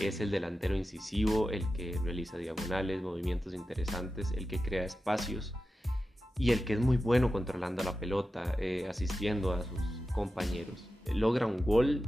es el delantero incisivo, el que realiza diagonales, movimientos interesantes, el que crea espacios y el que es muy bueno controlando la pelota, eh, asistiendo a sus compañeros. Logra un gol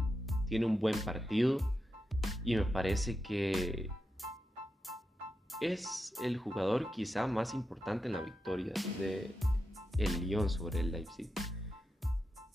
tiene un buen partido y me parece que es el jugador quizá más importante en la victoria de el Lyon sobre el Leipzig.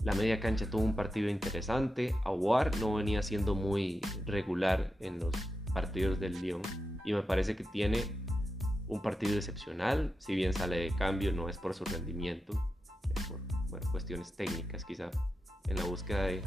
La media cancha tuvo un partido interesante. Aguar no venía siendo muy regular en los partidos del Lyon y me parece que tiene un partido excepcional. Si bien sale de cambio, no es por su rendimiento, es por cuestiones técnicas quizá en la búsqueda de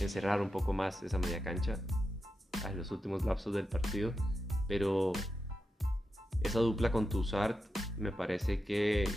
encerrar un poco más esa media cancha en los últimos lapsos del partido, pero esa dupla con Tussart me parece que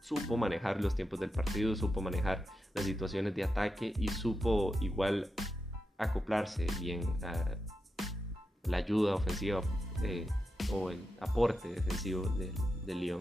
supo manejar los tiempos del partido, supo manejar las situaciones de ataque y supo igual acoplarse bien a la ayuda ofensiva eh, o el aporte defensivo del de Lyon.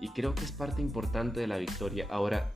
Y creo que es parte importante de la victoria. Ahora,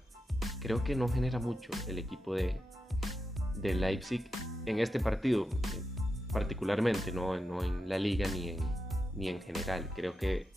creo que no genera mucho el equipo de, de Leipzig en este partido, particularmente, no, no en la liga ni en, ni en general. Creo que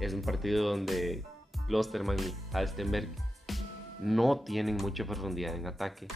es un partido donde Klosterman y Alstenberg no tienen mucha profundidad en ataque.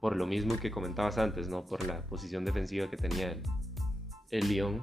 Por lo mismo que comentabas antes, ¿no? Por la posición defensiva que tenía el, Lyon.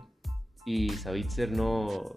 Y Savitzer no,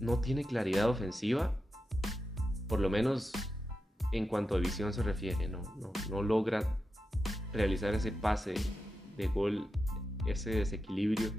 no tiene claridad ofensiva. Por lo menos en cuanto a visión se refiere, no, no, logra realizar ese pase de gol, ese desequilibrio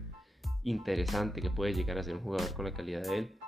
interesante que puede llegar a ser un jugador con la calidad de él.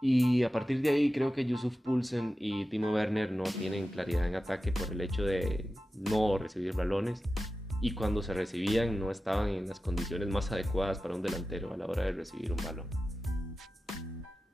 Y a partir de ahí creo que Yusuf Poulsen y Timo Werner no tienen claridad en ataque por el hecho de no recibir balones y cuando se recibían no estaban en las condiciones más adecuadas para un delantero a la hora de recibir un balón.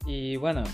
Y bueno,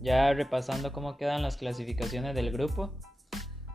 ya repasando cómo quedan las clasificaciones del grupo.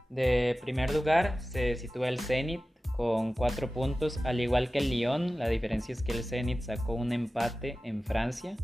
De primer lugar se sitúa el Zenit con 4 puntos, al igual que el Lyon. La diferencia es que el Zenit sacó un empate en Francia.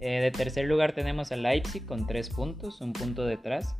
Eh, de tercer lugar tenemos al Leipzig con 3 puntos, un punto detrás.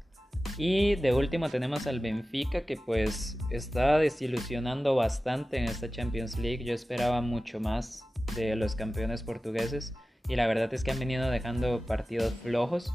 Y de último tenemos al Benfica que pues está desilusionando bastante en esta Champions League. Yo esperaba mucho más de los campeones portugueses y la verdad es que han venido dejando partidos flojos.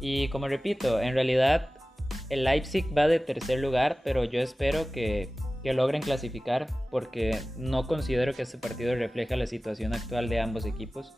Y como repito, en realidad el Leipzig va de tercer lugar, pero yo espero que, que logren clasificar porque no considero que este partido refleja la situación actual de ambos equipos.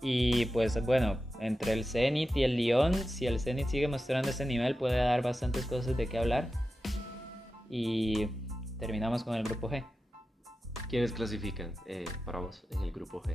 Y pues bueno, entre el Zenit y el Lyon, si el Zenit sigue mostrando ese nivel, puede dar bastantes cosas de qué hablar. Y terminamos con el grupo G. ¿Quiénes clasifican eh, para vos en el grupo G?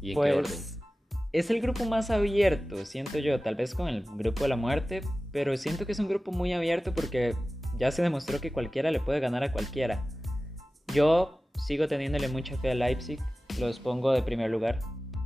¿Y en qué pues, orden? Es el grupo más abierto, siento yo, tal vez con el grupo de la muerte, pero siento que es un grupo muy abierto porque ya se demostró que cualquiera le puede ganar a cualquiera. Yo sigo teniéndole mucha fe a Leipzig, los pongo de primer lugar.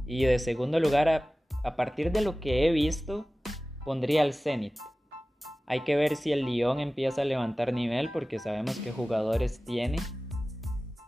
Y de segundo lugar, a, partir de lo que he visto, pondría al Zenit. Hay que ver si el Lyon empieza a levantar nivel porque sabemos qué jugadores tiene.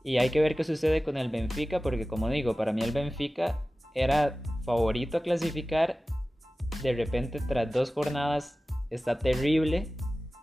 Y hay que ver qué sucede con el Benfica porque como digo, para mí el Benfica era favorito a clasificar. De repente tras dos jornadas está terrible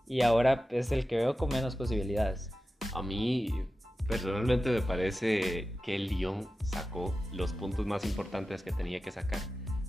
y ahora es el que veo con menos posibilidades. A mí personalmente me parece que el Lyon sacó los puntos más importantes que tenía que sacar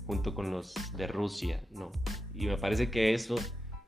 junto con los de Rusia, ¿no? Y me parece que eso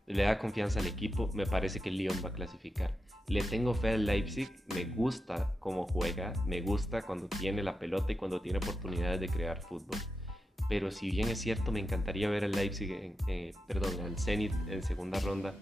le da confianza al equipo, me parece que el Lyon va a clasificar. Le tengo fe al Leipzig, me gusta cómo juega, me gusta cuando tiene la pelota y cuando tiene oportunidades de crear fútbol. Pero si bien es cierto, me encantaría ver al Leipzig, en, perdón, al Zenit en segunda ronda,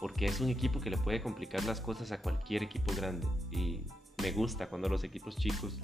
porque es un equipo que le puede complicar las cosas a cualquier equipo grande. Y me gusta cuando los equipos chicos,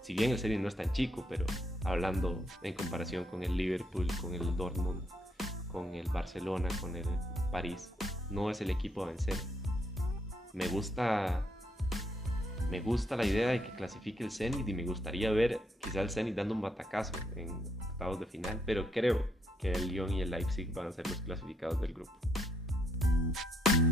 si bien el Zenit no es tan chico, pero hablando en comparación con el Liverpool, con el Dortmund, con el Barcelona, con el París. No es el equipo a vencer. Me gusta me gusta la idea de que clasifique el Zenit y me gustaría ver quizá el Zenit dando un batacazo en octavos de final, pero creo que el Lyon y el Leipzig van a ser los clasificados del grupo.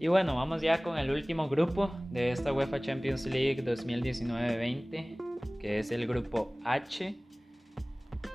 Y bueno, vamos ya con el último grupo de esta UEFA Champions League 2019-20, que es el grupo H.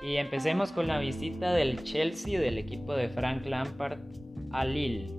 Y empecemos con la visita del Chelsea, del equipo de Frank Lampard, a Lille.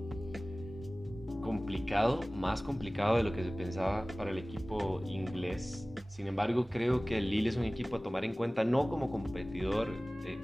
Complicado, más complicado de lo que se pensaba para el equipo inglés. Sin embargo, creo que el Lille es un equipo a tomar en cuenta no como competidor eh,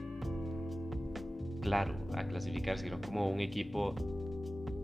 claro a clasificar, sino como un equipo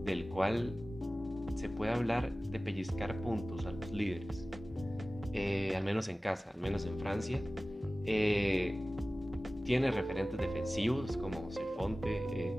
del cual se puede hablar de pellizcar puntos a los líderes, eh, al menos en casa, al menos en Francia. Eh, tiene referentes defensivos como Cefonte, eh,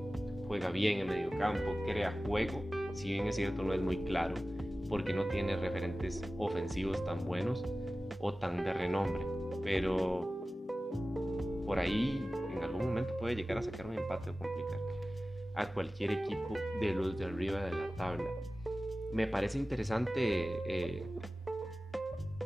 juega bien en medio campo, crea juego, si bien es cierto no es muy claro, porque no tiene referentes ofensivos tan buenos o tan de renombre, pero por ahí en algún momento puede llegar a sacar un empate o complicar a cualquier equipo de los de arriba de la tabla me parece interesante eh,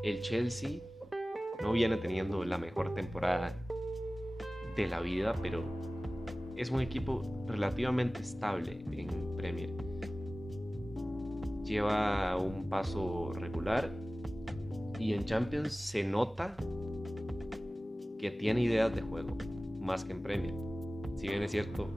el Chelsea. No viene teniendo la mejor temporada de la vida, pero es un equipo relativamente estable en Premier. Lleva un paso regular y en Champions se nota que tiene ideas de juego más que en Premier. Si bien es cierto,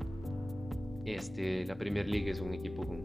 este, la Premier League es un equipo con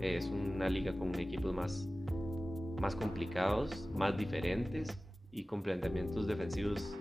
es una liga con equipos más, más complicados, más diferentes y con planteamientos defensivos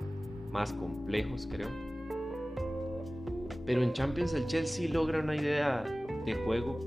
más complejos, creo. Pero en Champions el Chelsea logra una idea de juego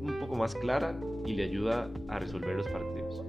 un poco más clara y le ayuda a resolver los partidos.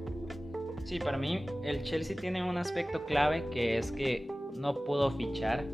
Sí, para mí el Chelsea tiene un aspecto clave que es que no pudo fichar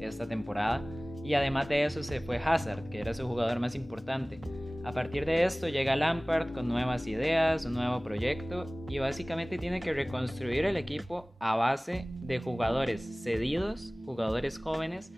esta temporada y además de eso se fue Hazard, que era su jugador más importante. A partir de esto llega Lampard con nuevas ideas, un nuevo proyecto y básicamente tiene que reconstruir el equipo a base de jugadores cedidos, jugadores jóvenes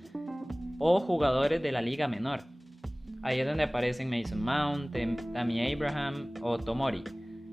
o jugadores de la liga menor. Ahí es donde aparecen Mason Mount, Tammy Abraham o Tomori.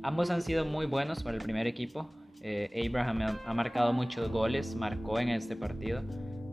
Ambos han sido muy buenos para el primer equipo. Eh, Abraham ha marcado muchos goles, marcó en este partido.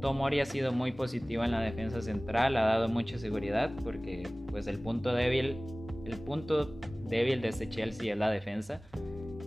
Tomori ha sido muy positivo en la defensa central, ha dado mucha seguridad porque pues el punto débil, el punto débil de este Chelsea es la defensa.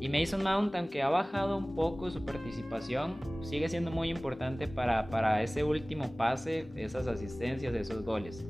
Y Mason Mount, aunque ha bajado un poco su participación, sigue siendo muy importante para, para ese último pase, esas asistencias, esos goles.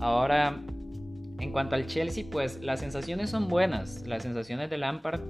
Ahora, en cuanto al Chelsea, pues las sensaciones son buenas. Las sensaciones de Lampard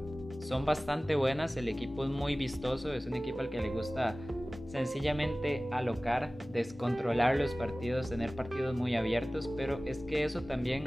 son bastante buenas. El equipo es muy vistoso, es un equipo al que le gusta sencillamente alocar, descontrolar los partidos, tener partidos muy abiertos, pero es que eso también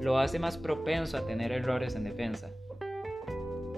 lo hace más propenso a tener errores en defensa.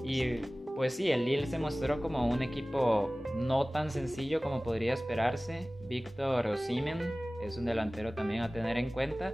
Y pues sí, el Lille se mostró como un equipo no tan sencillo como podría esperarse. Víctor Osimen es un delantero también a tener en cuenta.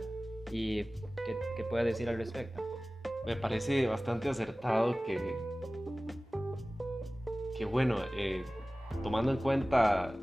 ¿Y qué, qué puede decir al respecto? Me parece bastante acertado que, que bueno, eh, tomando en cuenta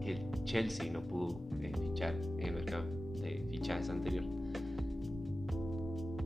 que el Chelsea no pudo eh, fichar en el mercado de fichajes anterior,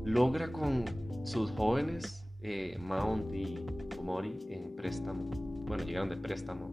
logra con sus jóvenes, eh, Mount y Omori, en préstamo, bueno, llegaron de préstamo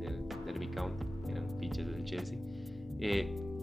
del Derby County, eran fichas del Chelsea,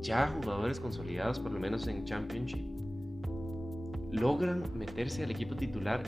ya jugadores consolidados por lo menos en Championship, logran meterse al equipo titular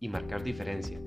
y marcar diferencia.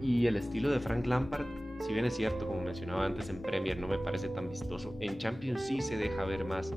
Y el estilo de Frank Lampard, si bien es cierto, como mencionaba antes, en Premier no me parece tan vistoso, en Champions sí se deja ver más.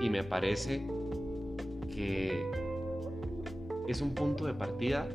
Y me parece que es un punto de partida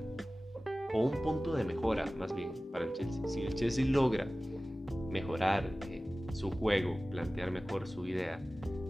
o un punto de mejora más bien para el Chelsea. Si el Chelsea logra mejorar eh, su juego, plantear mejor su idea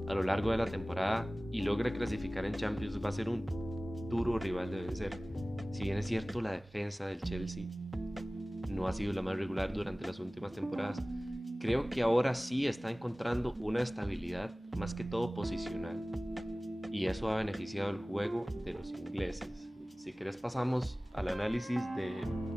a lo largo de la temporada y logra clasificar en Champions, va a ser un duro rival de vencer. Si bien es cierto, la defensa del Chelsea no ha sido la más regular durante las últimas temporadas, creo que ahora sí está encontrando una estabilidad más que todo posicional. Y eso ha beneficiado el juego de los ingleses. Si querés pasamos al análisis de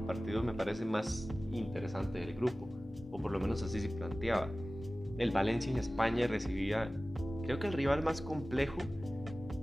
partidos me parece más interesante del grupo, o por lo menos así se planteaba. El Valencia en España recibía, creo que el rival más complejo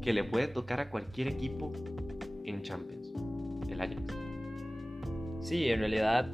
que le puede tocar a cualquier equipo en Champions, el Ajax. Sí, en realidad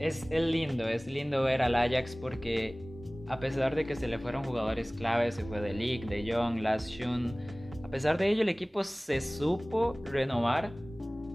es, lindo, es lindo ver al Ajax porque a pesar de que se le fueron jugadores claves, se fue de Ligt, de Jong, Last Shun, a pesar de ello el equipo se supo renovar,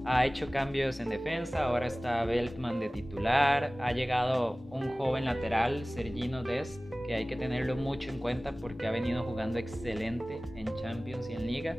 ha hecho cambios en defensa, ahora está Beltman de titular, ha llegado un joven lateral, Sergino Dest, que hay que tenerlo mucho en cuenta porque ha venido jugando excelente en Champions y en Liga.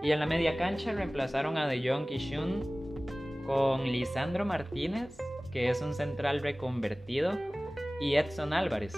Y en la media cancha reemplazaron a De Jong y Shun con Lisandro Martínez, que es un central reconvertido, y Edson Álvarez,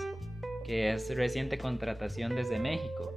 que es reciente contratación desde México.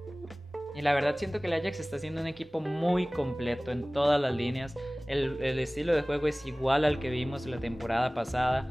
Y la verdad siento que el Ajax está siendo un equipo muy completo en todas las líneas. El, estilo de juego es igual al que vimos la temporada pasada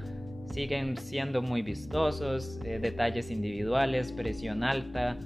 siguen siendo muy vistosos, eh, detalles individuales, presión alta,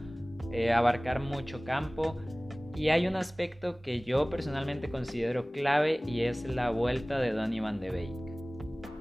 eh, abarcar mucho campo. Y hay un aspecto que yo personalmente considero clave y es la vuelta de Donny Van de Beek.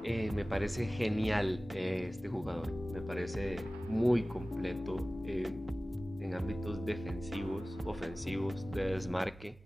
Eh, me parece genial este jugador, me parece muy completo en ámbitos defensivos, ofensivos, de desmarque,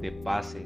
de pase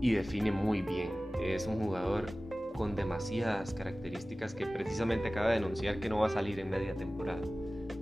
y define muy bien. Es un jugador con demasiadas características que precisamente acaba de anunciar que no va a salir en media temporada.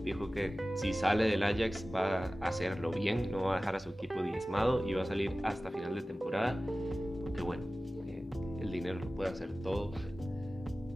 Dijo que si sale del Ajax va a hacerlo bien, no va a dejar a su equipo diezmado y va a salir hasta final de temporada. Porque bueno, eh, el dinero lo puede hacer todo.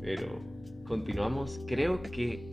Pero continuamos. Creo que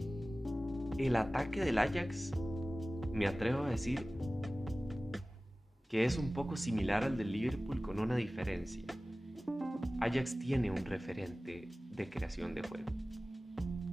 el ataque del Ajax, me atrevo a decir, que es un poco similar al del Liverpool con una diferencia Ajax tiene un referente de creación de juego.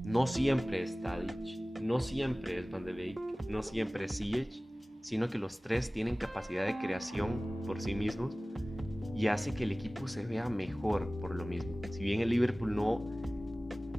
No siempre es Tadic, no siempre es Van de Beek, no siempre es Ziyech, sino que los tres tienen capacidad de creación por sí mismos y hace que el equipo se vea mejor por lo mismo. Si bien el Liverpool no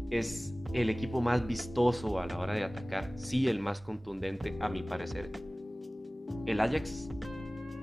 es el equipo más vistoso a la hora de atacar, sí el más contundente a mi parecer. El Ajax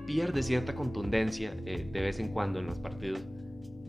pierde cierta contundencia eh, de vez en cuando en los partidos,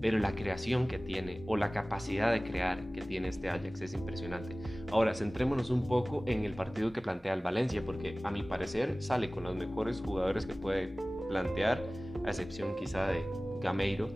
pero la creación que tiene o la capacidad de crear que tiene este Ajax es impresionante. Ahora, centrémonos un poco en el partido que plantea el Valencia, porque a mi parecer sale con los mejores jugadores que puede plantear, a excepción quizá de Gameiro,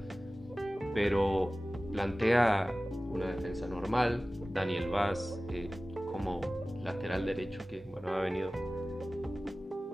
pero plantea una defensa normal, Daniel Vaz eh, como lateral derecho que bueno, ha venido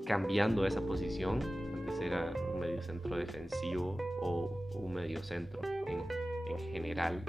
cambiando esa posición, antes era un medio centro defensivo o un medio centro en, general,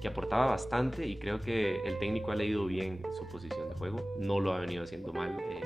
que aportaba bastante y creo que el técnico ha leído bien su posición de juego, no lo ha venido haciendo mal eh,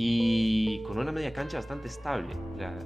y con una media cancha bastante estable,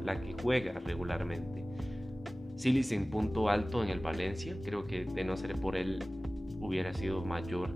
la, que juega regularmente. Silis en punto alto en el Valencia, creo que de no ser por él hubiera sido mayor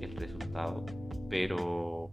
el resultado, pero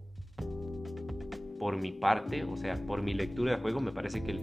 por mi parte, o sea, por mi lectura de juego, me parece que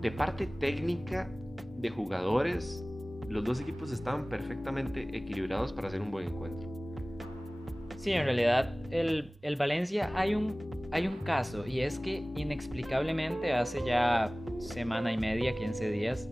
de parte técnica de jugadores, los dos equipos estaban perfectamente equilibrados para hacer un buen encuentro. Sí, en realidad el, el Valencia hay un, hay un caso y es que inexplicablemente hace ya semana y media, 15 días,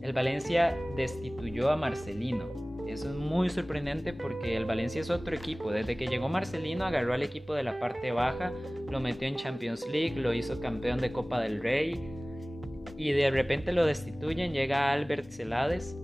el Valencia destituyó a Marcelino eso es muy sorprendente porque el Valencia es otro equipo. Desde que llegó Marcelino agarró al equipo de la parte baja, lo metió en Champions League, lo hizo campeón de Copa del Rey y de repente lo destituyen, llega Albert Celades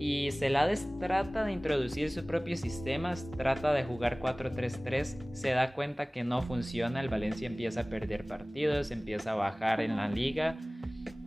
y Celades trata de introducir su propio sistema, trata de jugar 4-3-3, se da cuenta que no funciona, el Valencia empieza a perder partidos, empieza a bajar en la liga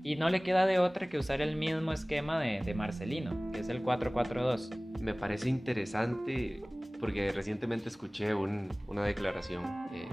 y no le queda de otra que usar el mismo esquema de, Marcelino, que es el 4-4-2. Me parece interesante porque recientemente escuché una declaración eh,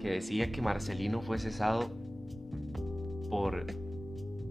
que decía que Marcelino fue cesado por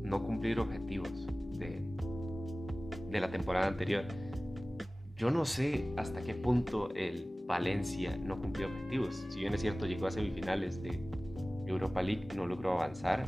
no cumplir objetivos de, de la temporada anterior. Yo no sé hasta qué punto el Valencia no cumplió objetivos. Si bien es cierto, llegó a semifinales de Europa League, no logró avanzar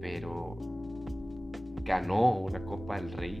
pero ganó una Copa del Rey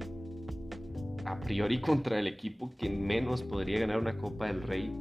a priori contra el equipo que menos podría ganar una Copa del Rey.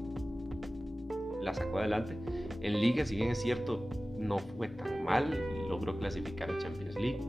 La sacó adelante. En Liga, si bien es cierto, no fue tan mal, logró clasificar a Champions League.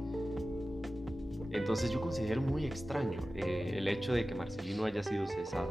Entonces yo considero muy extraño eh, el hecho de que Marcelino haya sido cesado.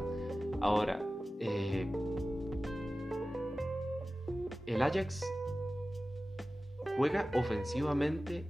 Ahora, eh, el Ajax juega ofensivamente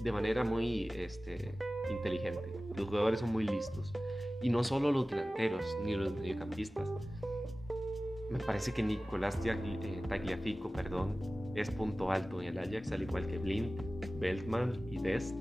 de manera muy este, inteligente. Los jugadores son muy listos. Y no solo los delanteros ni los mediocampistas. Me parece que Nicolás eh, Tagliafico perdón, es punto alto en el Ajax, al igual que Blind, Beltman y Dest.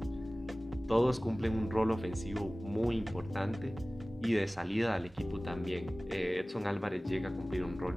Todos cumplen un rol ofensivo muy importante y de salida al equipo también. Eh, Edson Álvarez llega a cumplir un rol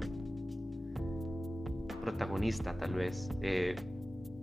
protagonista tal vez. Eh,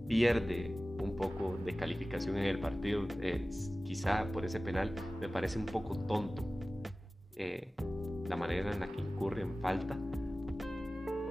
pierde un poco de calificación en el partido, quizá por ese penal, me parece un poco tonto eh, la manera en la que incurre en falta.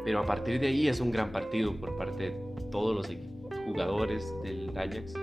Pero a partir de ahí es un gran partido por parte de todos los jugadores del Ajax.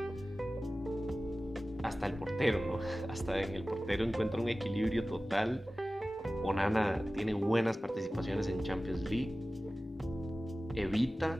Hasta el portero, ¿no? Hasta en el portero encuentra un equilibrio total. Onana tiene buenas participaciones en Champions League. Evita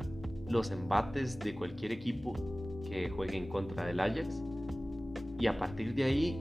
los embates de cualquier equipo que juegue en contra del Ajax. Y a partir de ahí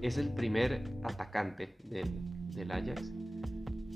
es el primer atacante del, del Ajax.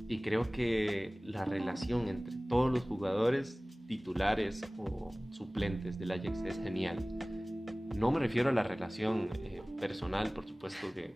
Y creo que la relación entre todos los jugadores titulares o suplentes del Ajax es genial. No me refiero a la relación eh, personal, por supuesto que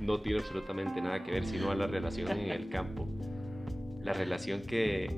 no tiene absolutamente nada que ver, sino a la relación en el campo. La relación que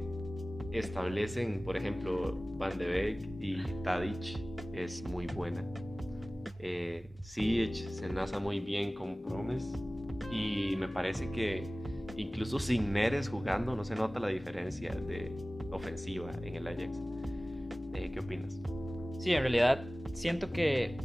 establecen, por ejemplo, Van de Beek y Tadic es muy buena. Eh, se enlaza muy bien con Promes y me parece que incluso sin Neres jugando no se nota la diferencia de ofensiva en el Ajax. Eh, ¿Qué opinas? Sí, en realidad siento que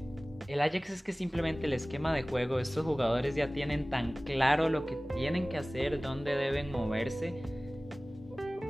el Ajax es que simplemente el esquema de juego, estos jugadores ya tienen tan claro lo que tienen que hacer, dónde deben moverse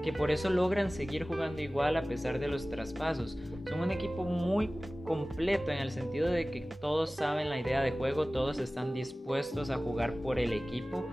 que por eso logran seguir jugando igual a pesar de los traspasos. Son un equipo muy completo en el sentido de que todos saben la idea de juego, todos están dispuestos a jugar por el equipo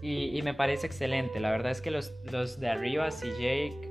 y, me parece excelente. La verdad es que los, los de arriba, CJ,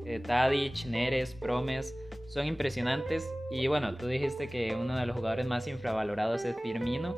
eh, Tadic, Neres, Promes, son impresionantes y bueno, tú dijiste que uno de los jugadores más infravalorados es Firmino.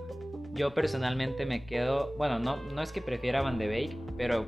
Yo personalmente me quedo, bueno, no, no es que prefiera Van de Beek, pero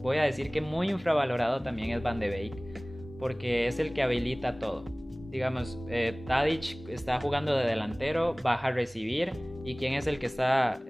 voy a decir que muy infravalorado también es Van de Beek, porque es el que habilita todo. Digamos, eh, Tadic está jugando de delantero, baja a recibir, y quién es el que está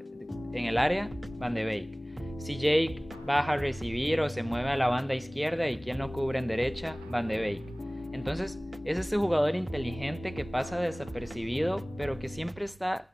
en el área? Van de Beek. Si Jake baja a recibir o se mueve a la banda izquierda y quién lo cubre en derecha, Van de Beek. Entonces, es este jugador inteligente que pasa desapercibido, pero que siempre está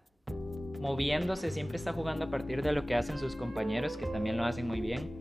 moviéndose, siempre está jugando a partir de lo que hacen sus compañeros, que también lo hacen muy bien.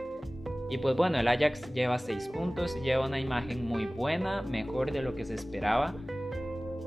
Y pues bueno, el Ajax lleva 6 puntos, lleva una imagen muy buena, mejor de lo que se esperaba.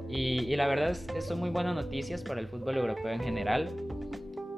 Y, la verdad es, son muy buenas noticias para el fútbol europeo en general.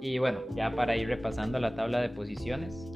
Y bueno, ya para ir repasando la tabla de posiciones.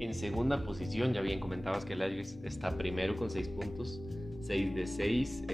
En segunda posición, ya bien comentabas que el Ajax está primero con 6 puntos, 6 de 6,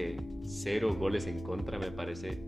0 eh, goles en contra, me parece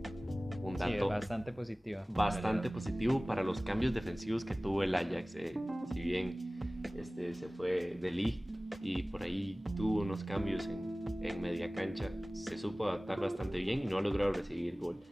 un dato bastante positivo. Bastante positivo para los cambios defensivos que tuvo el Ajax. Eh, si bien este, se fue de Lee y por ahí tuvo unos cambios en, en media cancha, se supo adaptar bastante bien y no ha logrado recibir gol.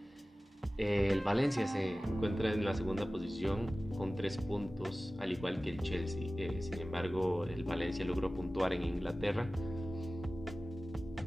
Eh, el Valencia se encuentra en la segunda posición con tres puntos, al igual que el Chelsea. Eh, sin embargo, el Valencia logró puntuar en Inglaterra,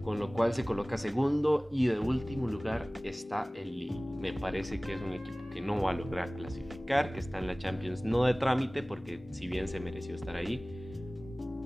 con lo cual se coloca segundo y de último lugar está el Lille. Me parece que es un equipo que no va a lograr clasificar, que está en la Champions no de trámite, porque si bien se mereció estar ahí,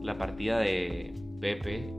la partida de Pepe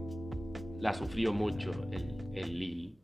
la sufrió mucho el, el Lille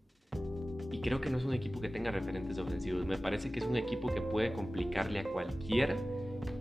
creo que no es un equipo que tenga referentes ofensivos. Me parece que es un equipo que puede complicarle a cualquiera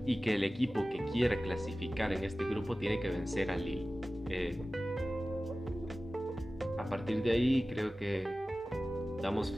y que el equipo que quiera clasificar en este grupo tiene que vencer al Lille. Eh, a partir de ahí creo que damos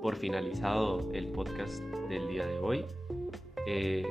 por finalizado el podcast del día de hoy. Eh,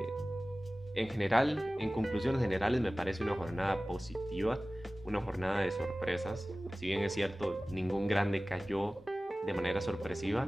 en general, en conclusiones generales, me parece una jornada positiva, una jornada de sorpresas. Si bien es cierto, ningún grande cayó de manera sorpresiva.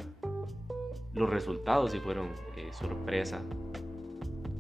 Los resultados sí fueron eh, sorpresa.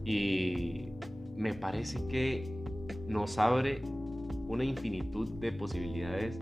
Y me parece que nos abre una infinitud de posibilidades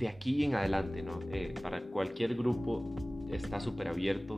de aquí en adelante, ¿no? Eh, para cualquier grupo está súper abierto.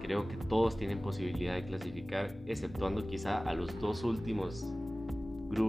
Creo que todos tienen posibilidad de clasificar, exceptuando quizá a los dos últimos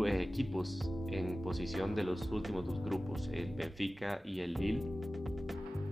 eh, equipos en posición de los últimos dos grupos, el Benfica y el Lille.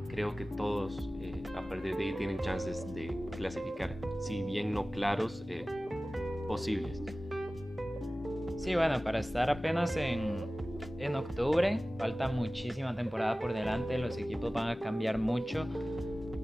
Creo que todos eh, a partir de ahí tienen chances de clasificar, si bien no claros, eh, posibles. Sí, bueno, para estar apenas en, en octubre, falta muchísima temporada por delante, los equipos van a cambiar mucho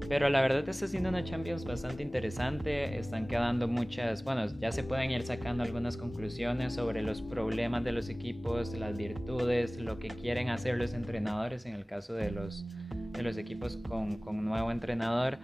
pero la verdad está siendo una Champions bastante interesante. Están quedando muchas, bueno, ya se pueden ir sacando algunas conclusiones sobre los problemas de los equipos, las virtudes, lo que quieren hacer los entrenadores en el caso de los, de los equipos con, con nuevo entrenador.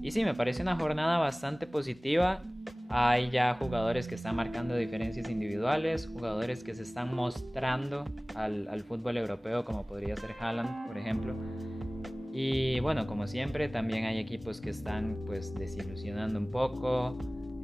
Y sí, me parece una jornada bastante positiva. Hay ya jugadores que están marcando diferencias individuales, jugadores que se están mostrando al, al fútbol europeo, como podría ser Haaland, por ejemplo. Y bueno, como siempre, también hay equipos que están pues desilusionando un poco.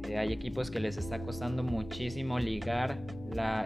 Eh, hay equipos que les está costando muchísimo ligar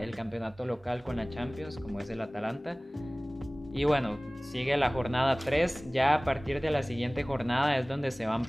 el campeonato local con la Champions, como es el Atalanta. Y bueno, sigue la jornada 3. Ya a partir de la siguiente jornada es donde se van,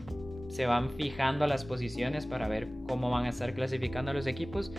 se van fijando las posiciones para ver cómo van a estar clasificando los equipos.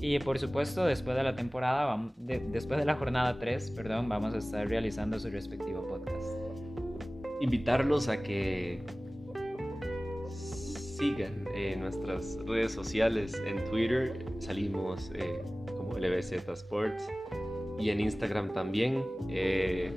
Y por supuesto, después de la temporada, después de la jornada 3, perdón, vamos a estar realizando su respectivo podcast invitarlos a que sigan eh, nuestras redes sociales. En Twitter salimos eh, como LBZ Sports y en Instagram también. Eh,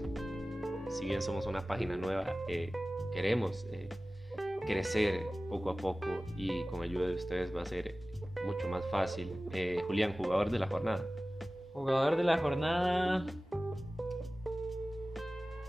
si bien somos una página nueva, queremos crecer poco a poco y con ayuda de ustedes va a ser mucho más fácil. Julián, jugador de la jornada. Jugador de la jornada.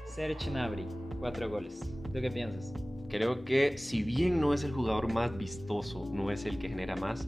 Serge Nabri cuatro goles. ¿Tú qué piensas? Creo que si bien no es el jugador más vistoso, no es el que genera más,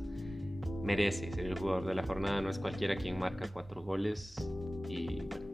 merece ser el jugador de la jornada. No es cualquiera quien marca cuatro goles. Y bueno,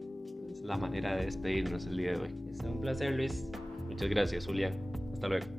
es la manera de despedirnos el día de hoy. Es un placer, Luis. Muchas gracias, Julián. Hasta luego.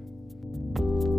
you